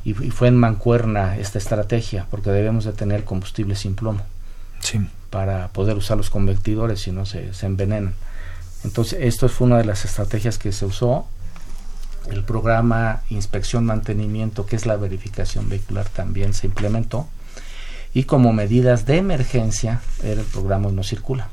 y, y fue en mancuerna esta estrategia porque debemos de tener combustible sin plomo sí para poder usar los convertidores si no se, envenenan. Entonces, esto fue una de las estrategias que se usó. El programa Inspección Mantenimiento, que es la verificación vehicular, también se implementó. Y como medidas de emergencia, el programa No Circula.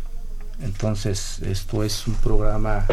Entonces, esto es un programa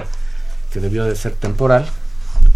que debió de ser temporal,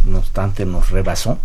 no obstante nos rebasó.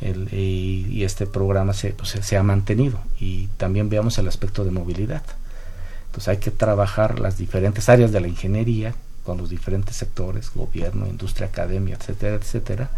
Y, este programa pues, se ha mantenido. Y también veamos el aspecto de movilidad entonces hay que trabajar las diferentes áreas de la ingeniería con los diferentes sectores, gobierno, industria, academia, etcétera, etcétera,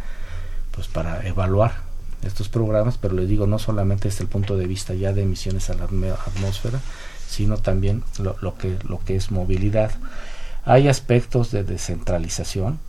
pues para evaluar estos programas, pero les digo, no solamente desde el punto de vista ya de emisiones a la atmósfera, sino también lo, lo, que, lo que es movilidad. Hay aspectos de descentralización,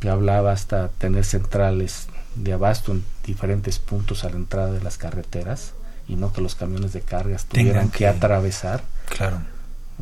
que hablaba hasta tener centrales de abasto en diferentes puntos a la entrada de las carreteras y no que los camiones de cargas tuvieran que, atravesar. Claro.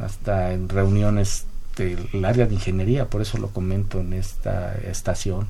Hasta en reuniones del área de ingeniería, por eso lo comento en esta estación.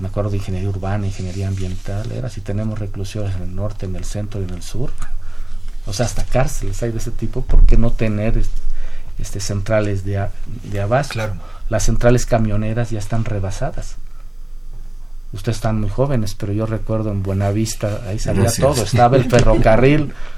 Me acuerdo de ingeniería urbana, ingeniería ambiental, era si tenemos reclusiones en el norte, en el centro y en el sur. O sea, hasta cárceles hay de ese tipo, ¿por qué no tener este centrales de, de abasto? Claro. Las centrales camioneras ya están rebasadas ustedes están muy jóvenes, pero yo recuerdo en Buenavista, ahí salía todo, estaba el ferrocarril,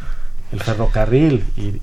el ferrocarril y,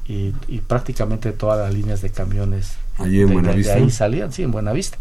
y, prácticamente todas las líneas de camiones Allí en Buenavista. ahí salían, sí, en Buenavista.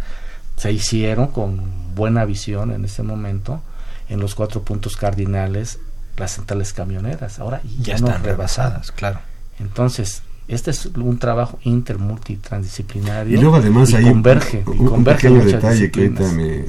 Se hicieron con buena visión en ese momento en los cuatro puntos cardinales las centrales camioneras. Ahora ya, están rebasadas, claro. Entonces, este es un trabajo inter multitransdisciplinario y luego además hay converge, un, un pequeño detalle que ahorita me,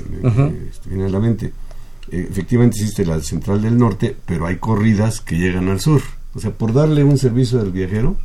viene a la mente eh, efectivamente existe la central del norte pero hay corridas que llegan al sur o sea por darle un servicio al viajero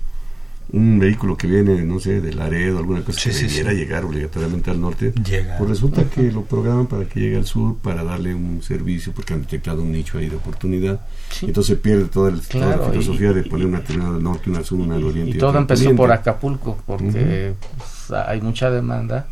un vehículo que viene, no sé, de Laredo, alguna cosa que sí, llegar obligatoriamente al norte, pues resulta que lo programan para que llegue al sur para darle un servicio porque han detectado un nicho ahí de oportunidad. Entonces pierde toda, el, toda la filosofía de poner una terminal del norte, una sur, una del oriente. Y, todo empezó por Acapulco porque pues, hay mucha demanda.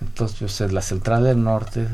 Entonces, pues, la central del norte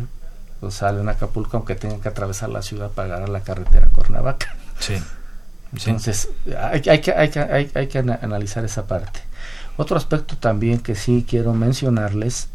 pues, sale en Acapulco aunque tengan que atravesar la ciudad para agarrar la carretera Cuernavaca. Sí. Entonces, hay, hay, que, hay, que, hay, que analizar esa parte. Otro aspecto también que sí quiero mencionarles,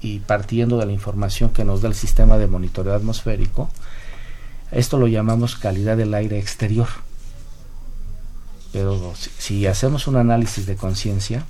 y partiendo de la información que nos da el sistema de monitoreo atmosférico, esto lo llamamos calidad del aire exterior. Pero si hacemos un análisis de conciencia,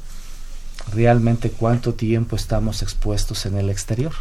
realmente cuánto tiempo estamos expuestos en el exterior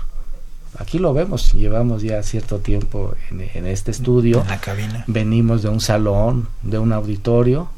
aquí lo vemos, llevamos ya cierto tiempo en, este estudio. En la cabina. Venimos de un salón, de un auditorio.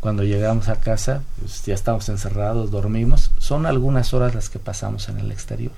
Cuando llegamos a casa, pues ya estamos encerrados, dormimos. Son algunas horas las que pasamos en el exterior.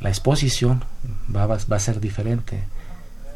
La exposición va, va a ser diferente.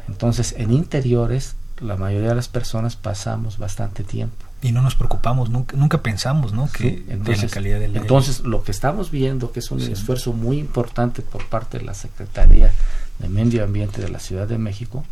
Entonces, en interiores, la mayoría de las personas pasamos bastante tiempo y no nos preocupamos, nunca, nunca pensamos ¿no? que entonces, la calidad del Entonces, lo que estamos viendo, que es un esfuerzo muy importante por parte de la Secretaría de Medio Ambiente de la Ciudad de México,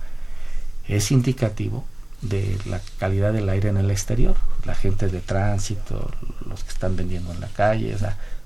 es indicativo de la calidad del aire en el exterior. La gente de tránsito, los que están vendiendo en la calle,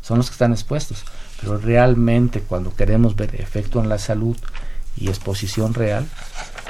son los que están expuestos. Pero realmente cuando queremos ver efecto en la salud y exposición real,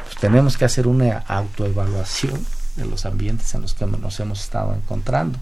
pues tenemos que hacer una autoevaluación de los ambientes en los que nos hemos estado encontrando.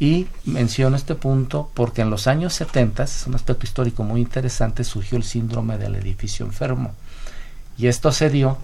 Y menciono este punto porque en los años 70, es un aspecto histórico muy interesante, surgió el síndrome del edificio enfermo. Y esto se dio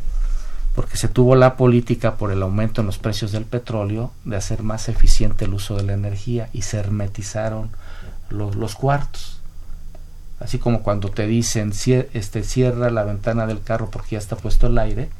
porque se tuvo la política por el aumento en los precios del petróleo de hacer más eficiente el uso de la energía y se hermetizaron los, los cuartos. Así como cuando te dicen este, cierra la ventana del carro porque ya está puesto el aire,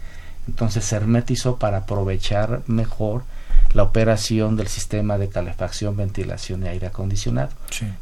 entonces se hermetizó para aprovechar mejor la operación del sistema de calefacción, ventilación y aire acondicionado.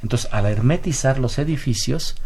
Entonces, al hermetizar los edificios,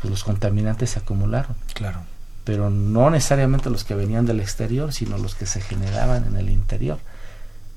pues los contaminantes se acumularon. Claro. Pero no necesariamente los que venían del exterior, sino los que se generaban en el interior.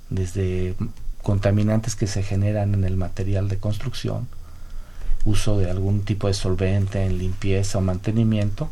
Desde contaminantes que se generan en el material de construcción, uso de algún tipo de solvente en limpieza o mantenimiento,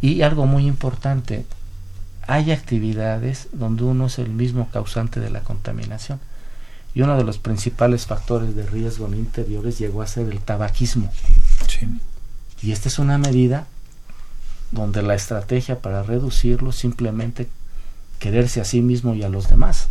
y algo muy importante, hay actividades donde uno es el mismo causante de la contaminación. Y uno de los principales factores de riesgo en interiores llegó a ser el tabaquismo. Y esta es una medida donde la estrategia para reducirlo simplemente quererse a sí mismo y a los demás.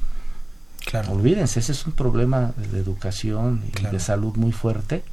Claro. Olvídense, ese es un problema de educación y de salud muy fuerte.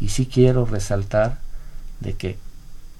Y sí quiero resaltar de que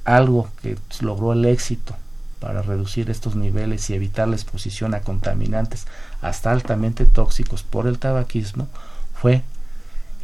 algo que logró el éxito para reducir estos niveles y evitar la exposición a contaminantes hasta altamente tóxicos por el tabaquismo fue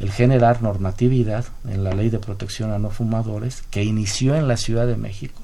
el generar normatividad en la ley de protección a no fumadores que inició en la Ciudad de México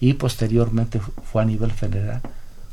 y posteriormente fue a nivel federal.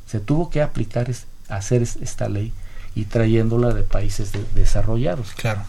Se tuvo que aplicar, hacer esta ley y trayéndola de países desarrollados. Claro.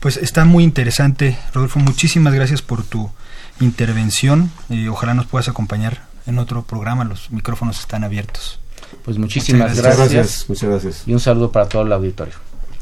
Pues está muy interesante, Rodolfo. Muchísimas gracias por tu intervención. y ojalá nos puedas acompañar en otro programa. Los micrófonos están abiertos. Pues muchísimas gracias. gracias. Muchas gracias. Y un saludo para todo el auditorio.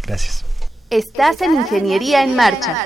Gracias. Estás en Ingeniería en Marcha.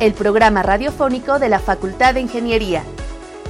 El programa radiofónico de la Facultad de Ingeniería.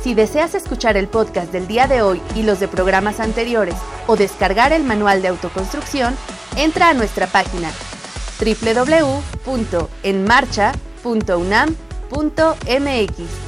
Si deseas escuchar el podcast del día de hoy y los de programas anteriores o descargar el manual de autoconstrucción, entra a nuestra página www.enmarcha.unam.mx.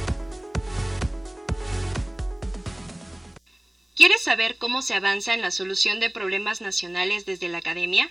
¿Quieres saber cómo se avanza en la solución de problemas nacionales desde la academia?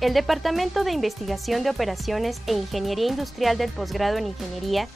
El Departamento de Investigación de Operaciones e Ingeniería Industrial del Posgrado en Ingeniería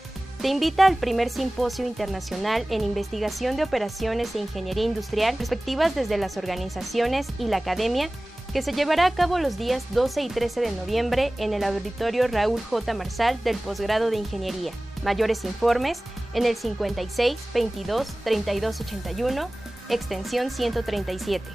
te invita al primer simposio internacional en investigación de operaciones e ingeniería industrial, perspectivas desde las organizaciones y la academia, que se llevará a cabo los días 12 y 13 de noviembre en el auditorio Raúl J. Marsal del posgrado de Ingeniería. Mayores informes en el 56 22 32 81, extensión 137.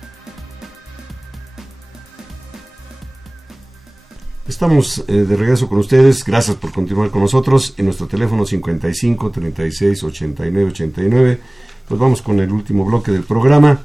Estamos eh, de regreso con ustedes. Gracias por continuar con nosotros. En nuestro teléfono 55 36 89 89. Pues vamos con el último bloque del programa.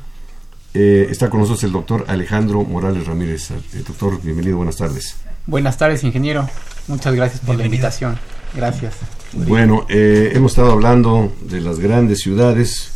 Eh, está con nosotros el doctor Alejandro Morales Ramírez. Eh, doctor, bienvenido, buenas tardes. Buenas tardes, ingeniero. Muchas gracias por la invitación. Gracias. Bueno, hemos estado hablando de las grandes ciudades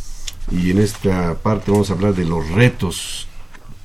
y en esta parte vamos a hablar de los retos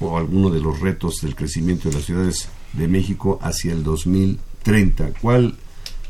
o algunos de los retos del crecimiento de las ciudades de México hacia el 2030. ¿Cuál,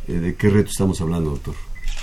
eh, ¿De qué reto estamos hablando, doctor?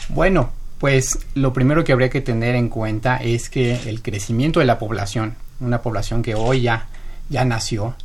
Bueno, pues lo primero que habría que tener en cuenta es que el crecimiento de la población, una población que hoy ya, ya nació,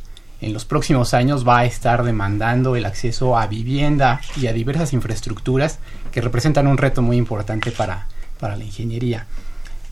en los próximos años va a estar demandando el acceso a vivienda y a diversas infraestructuras que representan un reto muy importante para, para la ingeniería.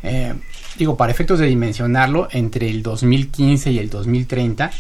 Eh, digo, para efectos de dimensionarlo, entre el 2015 y el 2030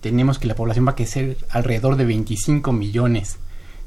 tenemos que la población va a crecer alrededor de 25 millones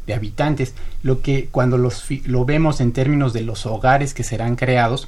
de habitantes, lo que cuando los, lo vemos en términos de los hogares que serán creados,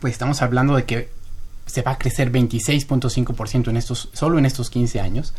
pues estamos hablando de que se va a crecer 26.5% en estos, solo en estos 15 años,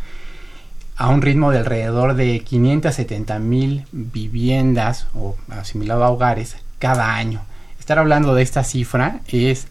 a un ritmo de alrededor de 570 mil viviendas o asimilado a hogares cada año. Estar hablando de esta cifra es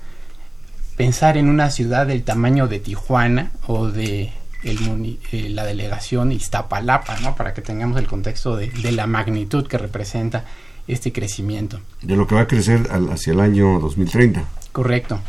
pensar en una ciudad del tamaño de Tijuana o de eh, la delegación Iztapalapa, ¿no? Para que tengamos el contexto de, la magnitud que representa este crecimiento. De lo que va a crecer hacia el año 2030. Correcto.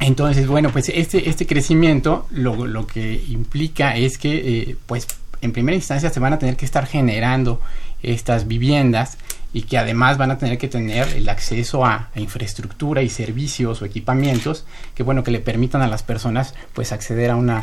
Entonces, bueno, pues este, este crecimiento lo, lo que implica es que, eh, pues, en primera instancia se van a tener que estar generando estas viviendas y que además van a tener que tener el acceso a, infraestructura y servicios o equipamientos que bueno que le permitan a las personas pues acceder a una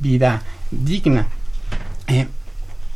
vida digna. Eh,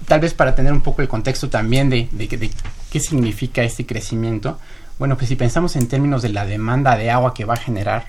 tal vez para tener un poco el contexto también de, de, de, qué significa este crecimiento bueno pues si pensamos en términos de la demanda de agua que va a generar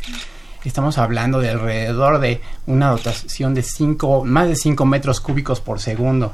estamos hablando de alrededor de una dotación de 5 más de 5 metros cúbicos por segundo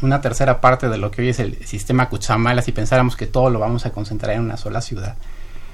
una tercera parte de lo que hoy es el sistema Cuchamala si pensáramos que todo lo vamos a concentrar en una sola ciudad.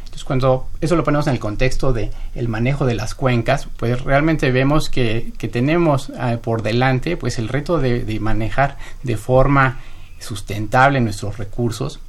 Entonces, cuando eso lo ponemos en el contexto de el manejo de las cuencas, pues realmente vemos que, tenemos eh, por delante pues el reto de, manejar de forma sustentable nuestros recursos,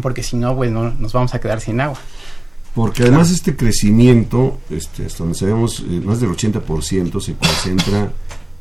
porque si no, pues nos vamos a quedar sin agua. Porque además este crecimiento, este, hasta donde sabemos, eh, más del 80% se concentra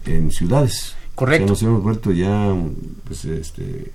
en ciudades. Correcto. nos hemos vuelto ya pues, este,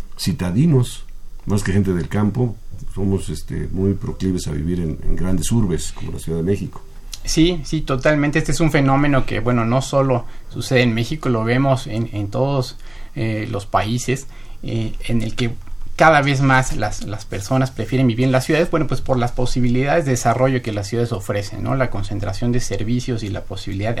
citadinos, más que gente del campo. Somos este, muy proclives a vivir en, grandes urbes como la Ciudad de México. Sí, sí, totalmente. Este es un fenómeno que, bueno, no solo sucede en México, lo vemos en, en todos eh, los países, eh, en el que cada vez más las, las, personas prefieren vivir en las ciudades, bueno, pues por las posibilidades de desarrollo que las ciudades ofrecen, ¿no? La concentración de servicios y la posibilidad de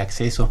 acceso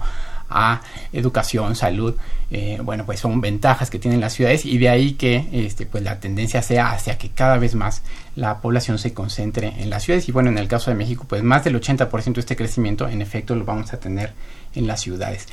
a educación, salud, eh, bueno, pues son ventajas que tienen las ciudades y de ahí que este, pues la tendencia sea hacia que cada vez más la población se concentre en las ciudades y bueno, en el caso de México, pues más del 80% de este crecimiento en efecto lo vamos a tener en las ciudades.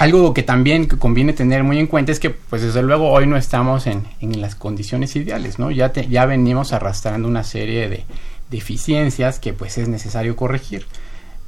Algo que también conviene tener muy en cuenta es que, pues desde luego, hoy no estamos en, en las condiciones ideales, ¿no? Ya, ya venimos arrastrando una serie de deficiencias que pues es necesario corregir.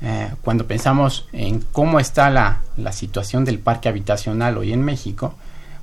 eh, cuando pensamos en cómo está la, la situación del parque habitacional hoy en México,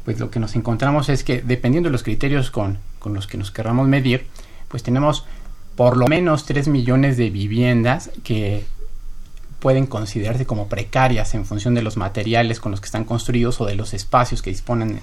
pues lo que nos encontramos es que dependiendo de los criterios con, con los que nos querramos medir, pues tenemos por lo menos 3 millones de viviendas que pueden considerarse como precarias en función de los materiales con los que están construidos o de los espacios que disponen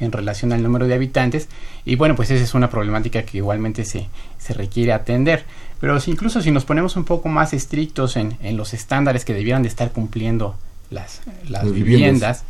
en relación al número de habitantes. Y bueno, pues esa es una problemática que igualmente se, se requiere atender. Pero si, incluso si nos ponemos un poco más estrictos en, en los estándares que debieran de estar cumpliendo las, las viviendas,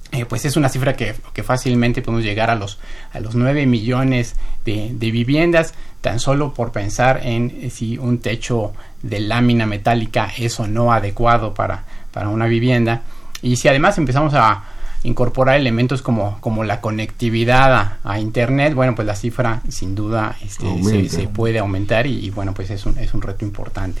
eh, pues es una cifra que, que, fácilmente podemos llegar a los, a los 9 millones de, de viviendas, tan solo por pensar en eh, si un techo de lámina metálica es o no adecuado para, para una vivienda. Y si además empezamos a incorporar elementos como, como la conectividad a, Internet, bueno, pues la cifra sin duda este, se, se, puede aumentar y, y, bueno, pues es un, es un reto importante.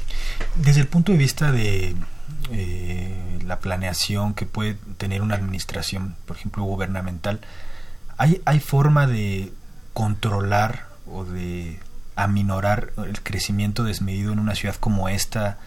Desde el punto de vista de eh, la planeación que puede tener una administración, por ejemplo, gubernamental, ¿hay, hay forma de controlar o de aminorar el crecimiento desmedido en una ciudad como esta?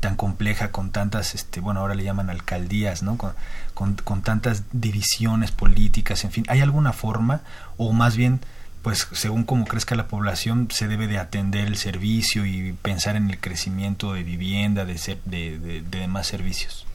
tan compleja con tantas este bueno ahora le llaman alcaldías no con, con, con, tantas divisiones políticas en fin hay alguna forma o más bien pues según como crezca la población se debe de atender el servicio y pensar en el crecimiento de vivienda de, ser, de, de, de demás servicios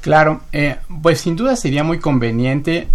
claro eh, pues sin duda sería muy conveniente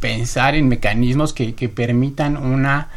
pensar en mecanismos que, que permitan una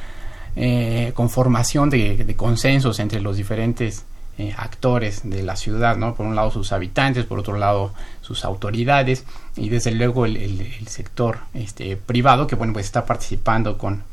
eh, conformación de, consensos entre los diferentes eh, actores de la ciudad, ¿no? Por un lado sus habitantes, por otro lado sus autoridades y desde luego el, sector este, privado que bueno pues está participando con,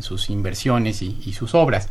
sus inversiones y, sus obras.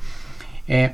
Eh,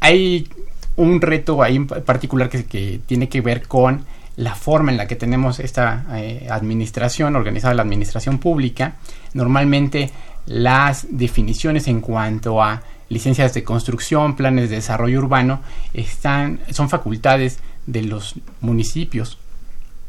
hay un reto ahí en particular que, que, tiene que ver con la forma en la que tenemos esta eh, administración, organizada la administración pública. Normalmente las definiciones en cuanto a licencias de construcción, planes de desarrollo urbano, están, son facultades de los municipios,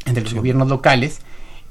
de los sí. gobiernos locales,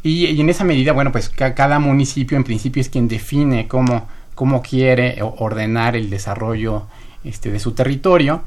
y, y, en esa medida, bueno, pues ca cada municipio en principio es quien define cómo, cómo quiere ordenar el desarrollo este, de su territorio,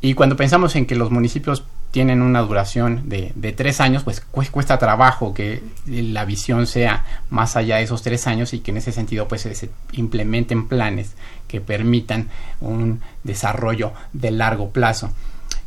y cuando pensamos en que los municipios tienen una duración de, de, tres años, pues cuesta trabajo que la visión sea más allá de esos tres años y que en ese sentido pues se implementen planes que permitan un desarrollo de largo plazo.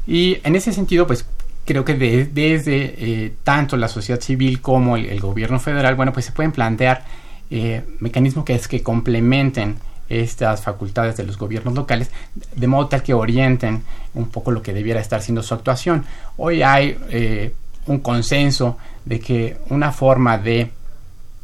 Y en ese sentido pues creo que de, desde eh, tanto la sociedad civil como el, el, gobierno federal, bueno pues se pueden plantear eh, mecanismos que es que complementen estas facultades de los gobiernos locales, de modo tal que orienten un poco lo que debiera estar siendo su actuación. Hoy hay eh, un consenso de que una forma de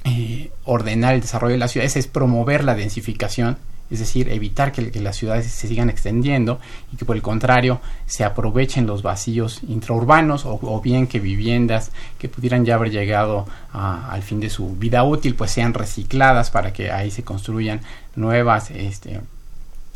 eh, ordenar el desarrollo de las ciudades es promover la densificación, es decir, evitar que, las ciudades se sigan extendiendo y que por el contrario se aprovechen los vacíos intraurbanos o, o bien que viviendas que pudieran ya haber llegado a, al fin de su vida útil pues sean recicladas para que ahí se construyan nuevas este,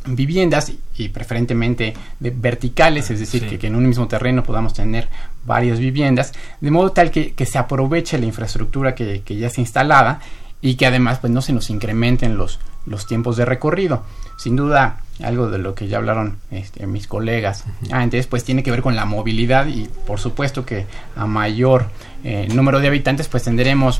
viviendas y preferentemente de verticales, es decir, sí. que, que, en un mismo terreno podamos tener varias viviendas, de modo tal que, que se aproveche la infraestructura que, que, ya está instalada y que además pues no se nos incrementen los, los tiempos de recorrido. Sin duda, algo de lo que ya hablaron este, mis colegas uh -huh. antes, pues tiene que ver con la movilidad y por supuesto que a mayor eh, número de habitantes pues tendremos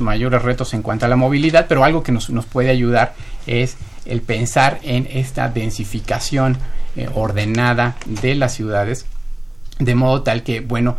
mayores retos en cuanto a la movilidad, pero algo que nos, nos puede ayudar es el pensar en esta densificación eh, ordenada de las ciudades, de modo tal que, bueno,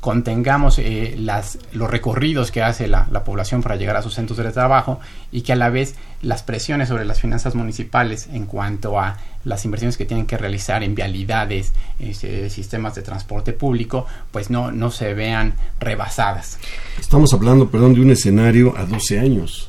contengamos eh, las, los recorridos que hace la, la, población para llegar a sus centros de trabajo y que a la vez las presiones sobre las finanzas municipales en cuanto a las inversiones que tienen que realizar en vialidades, eh, sistemas de transporte público, pues no, no se vean rebasadas. Estamos hablando, perdón, de un escenario a 12 años.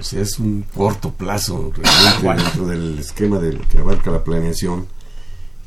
Sea, es un corto plazo realmente dentro del esquema de lo que abarca la planeación.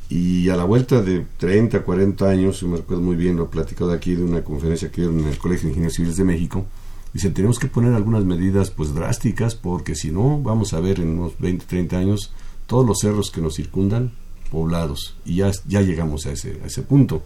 Y a la vuelta de 30, 40 años, yo me recuerdo muy bien, lo he platicado aquí de una conferencia que dieron en el Colegio de Ingenieros Civiles de México, dice, tenemos que poner algunas medidas pues drásticas porque si no, vamos a ver en unos 20, 30 años todos los cerros que nos circundan poblados y ya, ya llegamos a ese, a ese punto.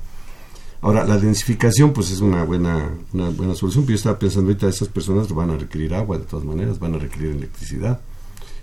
Ahora, la densificación pues es una buena, una buena solución, pero yo estaba pensando ahorita, esas personas van a requerir agua de todas maneras, van a requerir electricidad.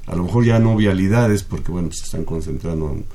A lo mejor ya no vialidades porque bueno, se están concentrando en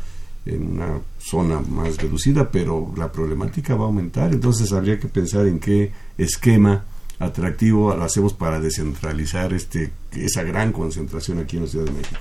en una zona más reducida, pero la problemática va a aumentar, entonces habría que pensar en qué esquema atractivo lo hacemos para descentralizar este esa gran concentración aquí en la Ciudad de México.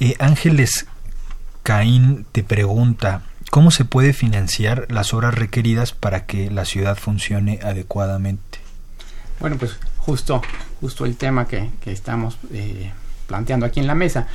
Eh, Ángeles Caín te pregunta, ¿cómo se puede financiar las obras requeridas para que la ciudad funcione adecuadamente? Bueno, pues justo, justo el tema que, estamos eh, planteando aquí en la mesa.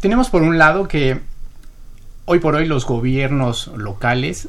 Tenemos por un lado que hoy por hoy los gobiernos locales,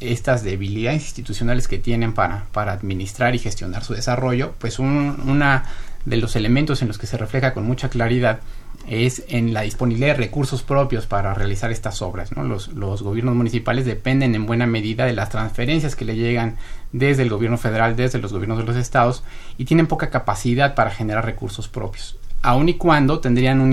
estas debilidades institucionales que tienen para, para administrar y gestionar su desarrollo, pues un, una de los elementos en los que se refleja con mucha claridad es en la disponibilidad de recursos propios para realizar estas obras. Los, los, gobiernos municipales dependen en buena medida de las transferencias que le llegan desde el gobierno federal, desde los gobiernos de los estados, y tienen poca capacidad para generar recursos propios aun y cuando tendrían un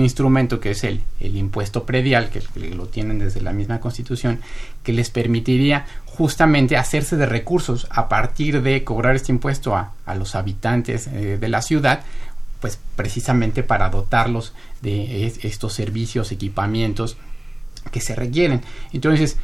instrumento que es el, el impuesto predial, que, lo tienen desde la misma constitución, que les permitiría justamente hacerse de recursos a partir de cobrar este impuesto a, a los habitantes eh, de la ciudad, pues precisamente para dotarlos de estos servicios, equipamientos que se requieren. Entonces,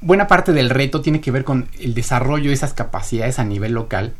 buena parte del reto tiene que ver con el desarrollo de esas capacidades a nivel local,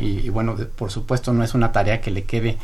y, y, bueno, por supuesto no es una tarea que le quede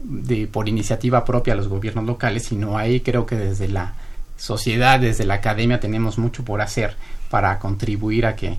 de, por iniciativa propia a los gobiernos locales, sino ahí creo que desde la sociedad, desde la academia tenemos mucho por hacer para contribuir a que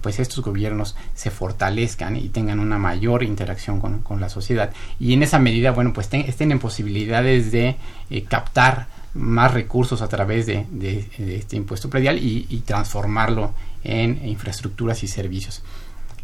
pues estos gobiernos se fortalezcan y tengan una mayor interacción con, la sociedad y en esa medida bueno pues estén en posibilidades de eh, captar más recursos a través de, este impuesto predial y, y transformarlo en infraestructuras y servicios.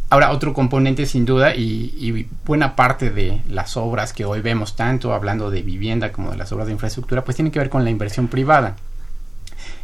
Ahora, otro componente sin duda y, buena parte de las obras que hoy vemos, tanto hablando de vivienda como de las obras de infraestructura, pues tiene que ver con la inversión privada.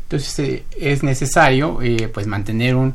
Entonces eh, es necesario eh, pues mantener un,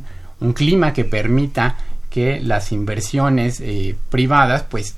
clima que permita que las inversiones eh, privadas pues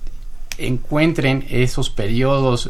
encuentren esos periodos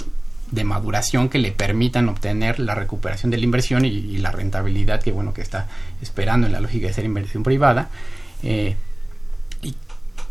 de maduración que le permitan obtener la recuperación de la inversión y, la rentabilidad que bueno que está esperando en la lógica de ser inversión privada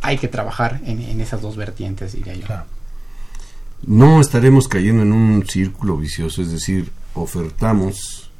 hay que trabajar en, esas dos vertientes, diría yo. No estaremos cayendo en un círculo vicioso, es decir, ofertamos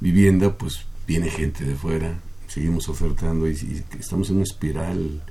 vivienda, pues viene gente de fuera, seguimos ofertando y, estamos en una espiral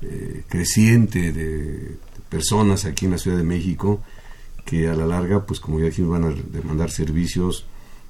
eh, creciente de, personas aquí en la Ciudad de México que a la larga, pues como ya dijimos, van a demandar servicios,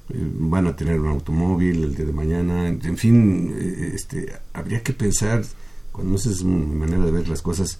eh, van a tener un automóvil el día de mañana, en, fin, eh, este, habría que pensar cuando esa es mi manera de ver las cosas,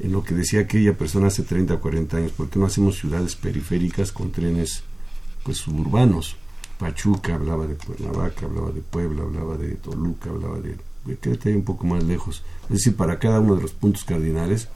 en lo que decía aquella persona hace 30 o 40 años, ¿por qué no hacemos ciudades periféricas con trenes pues suburbanos? Pachuca hablaba de Cuernavaca, hablaba de Puebla, hablaba de Toluca, hablaba de, de un poco más lejos. Es decir, para cada uno de los puntos cardinales,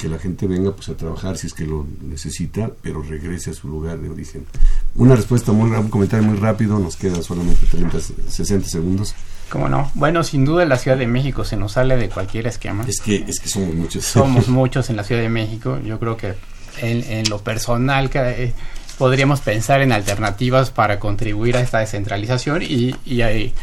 que la gente venga pues a trabajar si es que lo necesita, pero regrese a su lugar de origen. Una respuesta muy un comentario muy rápido, nos quedan solamente 30, 60 segundos. ¿Cómo no? Bueno, sin duda la Ciudad de México se nos sale de cualquier esquema. Es que, es que somos muchos. Somos muchos en la Ciudad de México. Yo creo que en, lo personal que, eh, podríamos pensar en alternativas para contribuir a esta descentralización y, y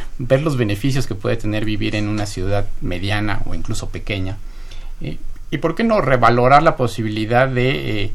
ver los beneficios que puede tener vivir en una ciudad mediana o incluso pequeña. Y, y por qué no revalorar la posibilidad de eh,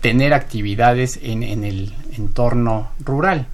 tener actividades en, el entorno rural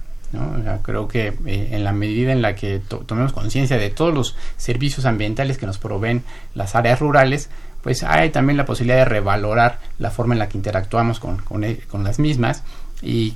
creo que eh, en la medida en la que tomemos conciencia de todos los servicios ambientales que nos proveen las áreas rurales, pues hay también la posibilidad de revalorar la forma en la que interactuamos con, con, e, las mismas y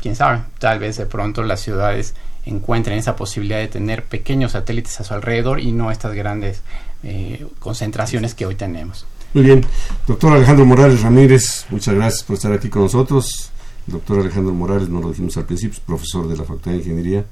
quién sabe, tal vez de pronto las ciudades encuentren esa posibilidad de tener pequeños satélites a su alrededor y no estas grandes eh, concentraciones que hoy tenemos. Muy bien, doctor Alejandro Morales Ramírez, muchas gracias por estar aquí con nosotros doctor Alejandro Morales, no lo dijimos al principio, es profesor de la Facultad de Ingeniería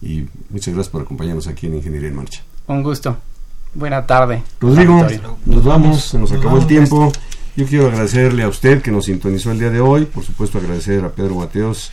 y muchas gracias por acompañarnos aquí en Ingeniería en Marcha. Un gusto. Buena tarde. Rodrigo, nos vamos, se nos acabó el tiempo. Yo quiero agradecerle a usted que nos sintonizó el día de hoy, por supuesto agradecer a Pedro Mateos,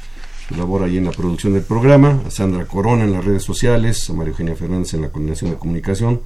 que labora ahí en la producción del programa, a Sandra Corona en las redes sociales, a María Eugenia Fernández en la coordinación de comunicación,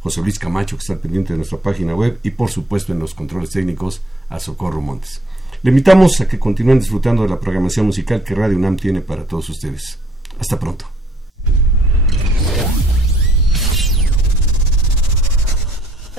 José Luis Camacho que está pendiente de nuestra página web y por supuesto en los controles técnicos a Socorro Montes. Le invitamos a que continúen disfrutando de la programación musical que Radio UNAM tiene para todos ustedes. Hasta pronto.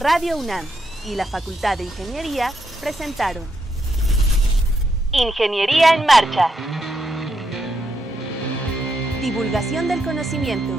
Radio UNAM y la Facultad de Ingeniería presentaron Ingeniería en Marcha. Divulgación del conocimiento.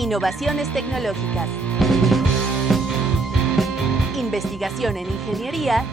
Innovaciones tecnológicas. Investigación en ingeniería.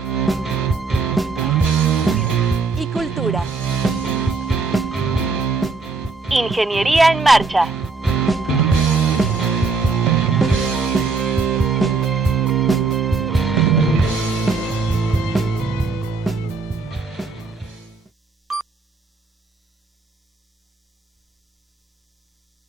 Y cultura. Ingeniería en marcha.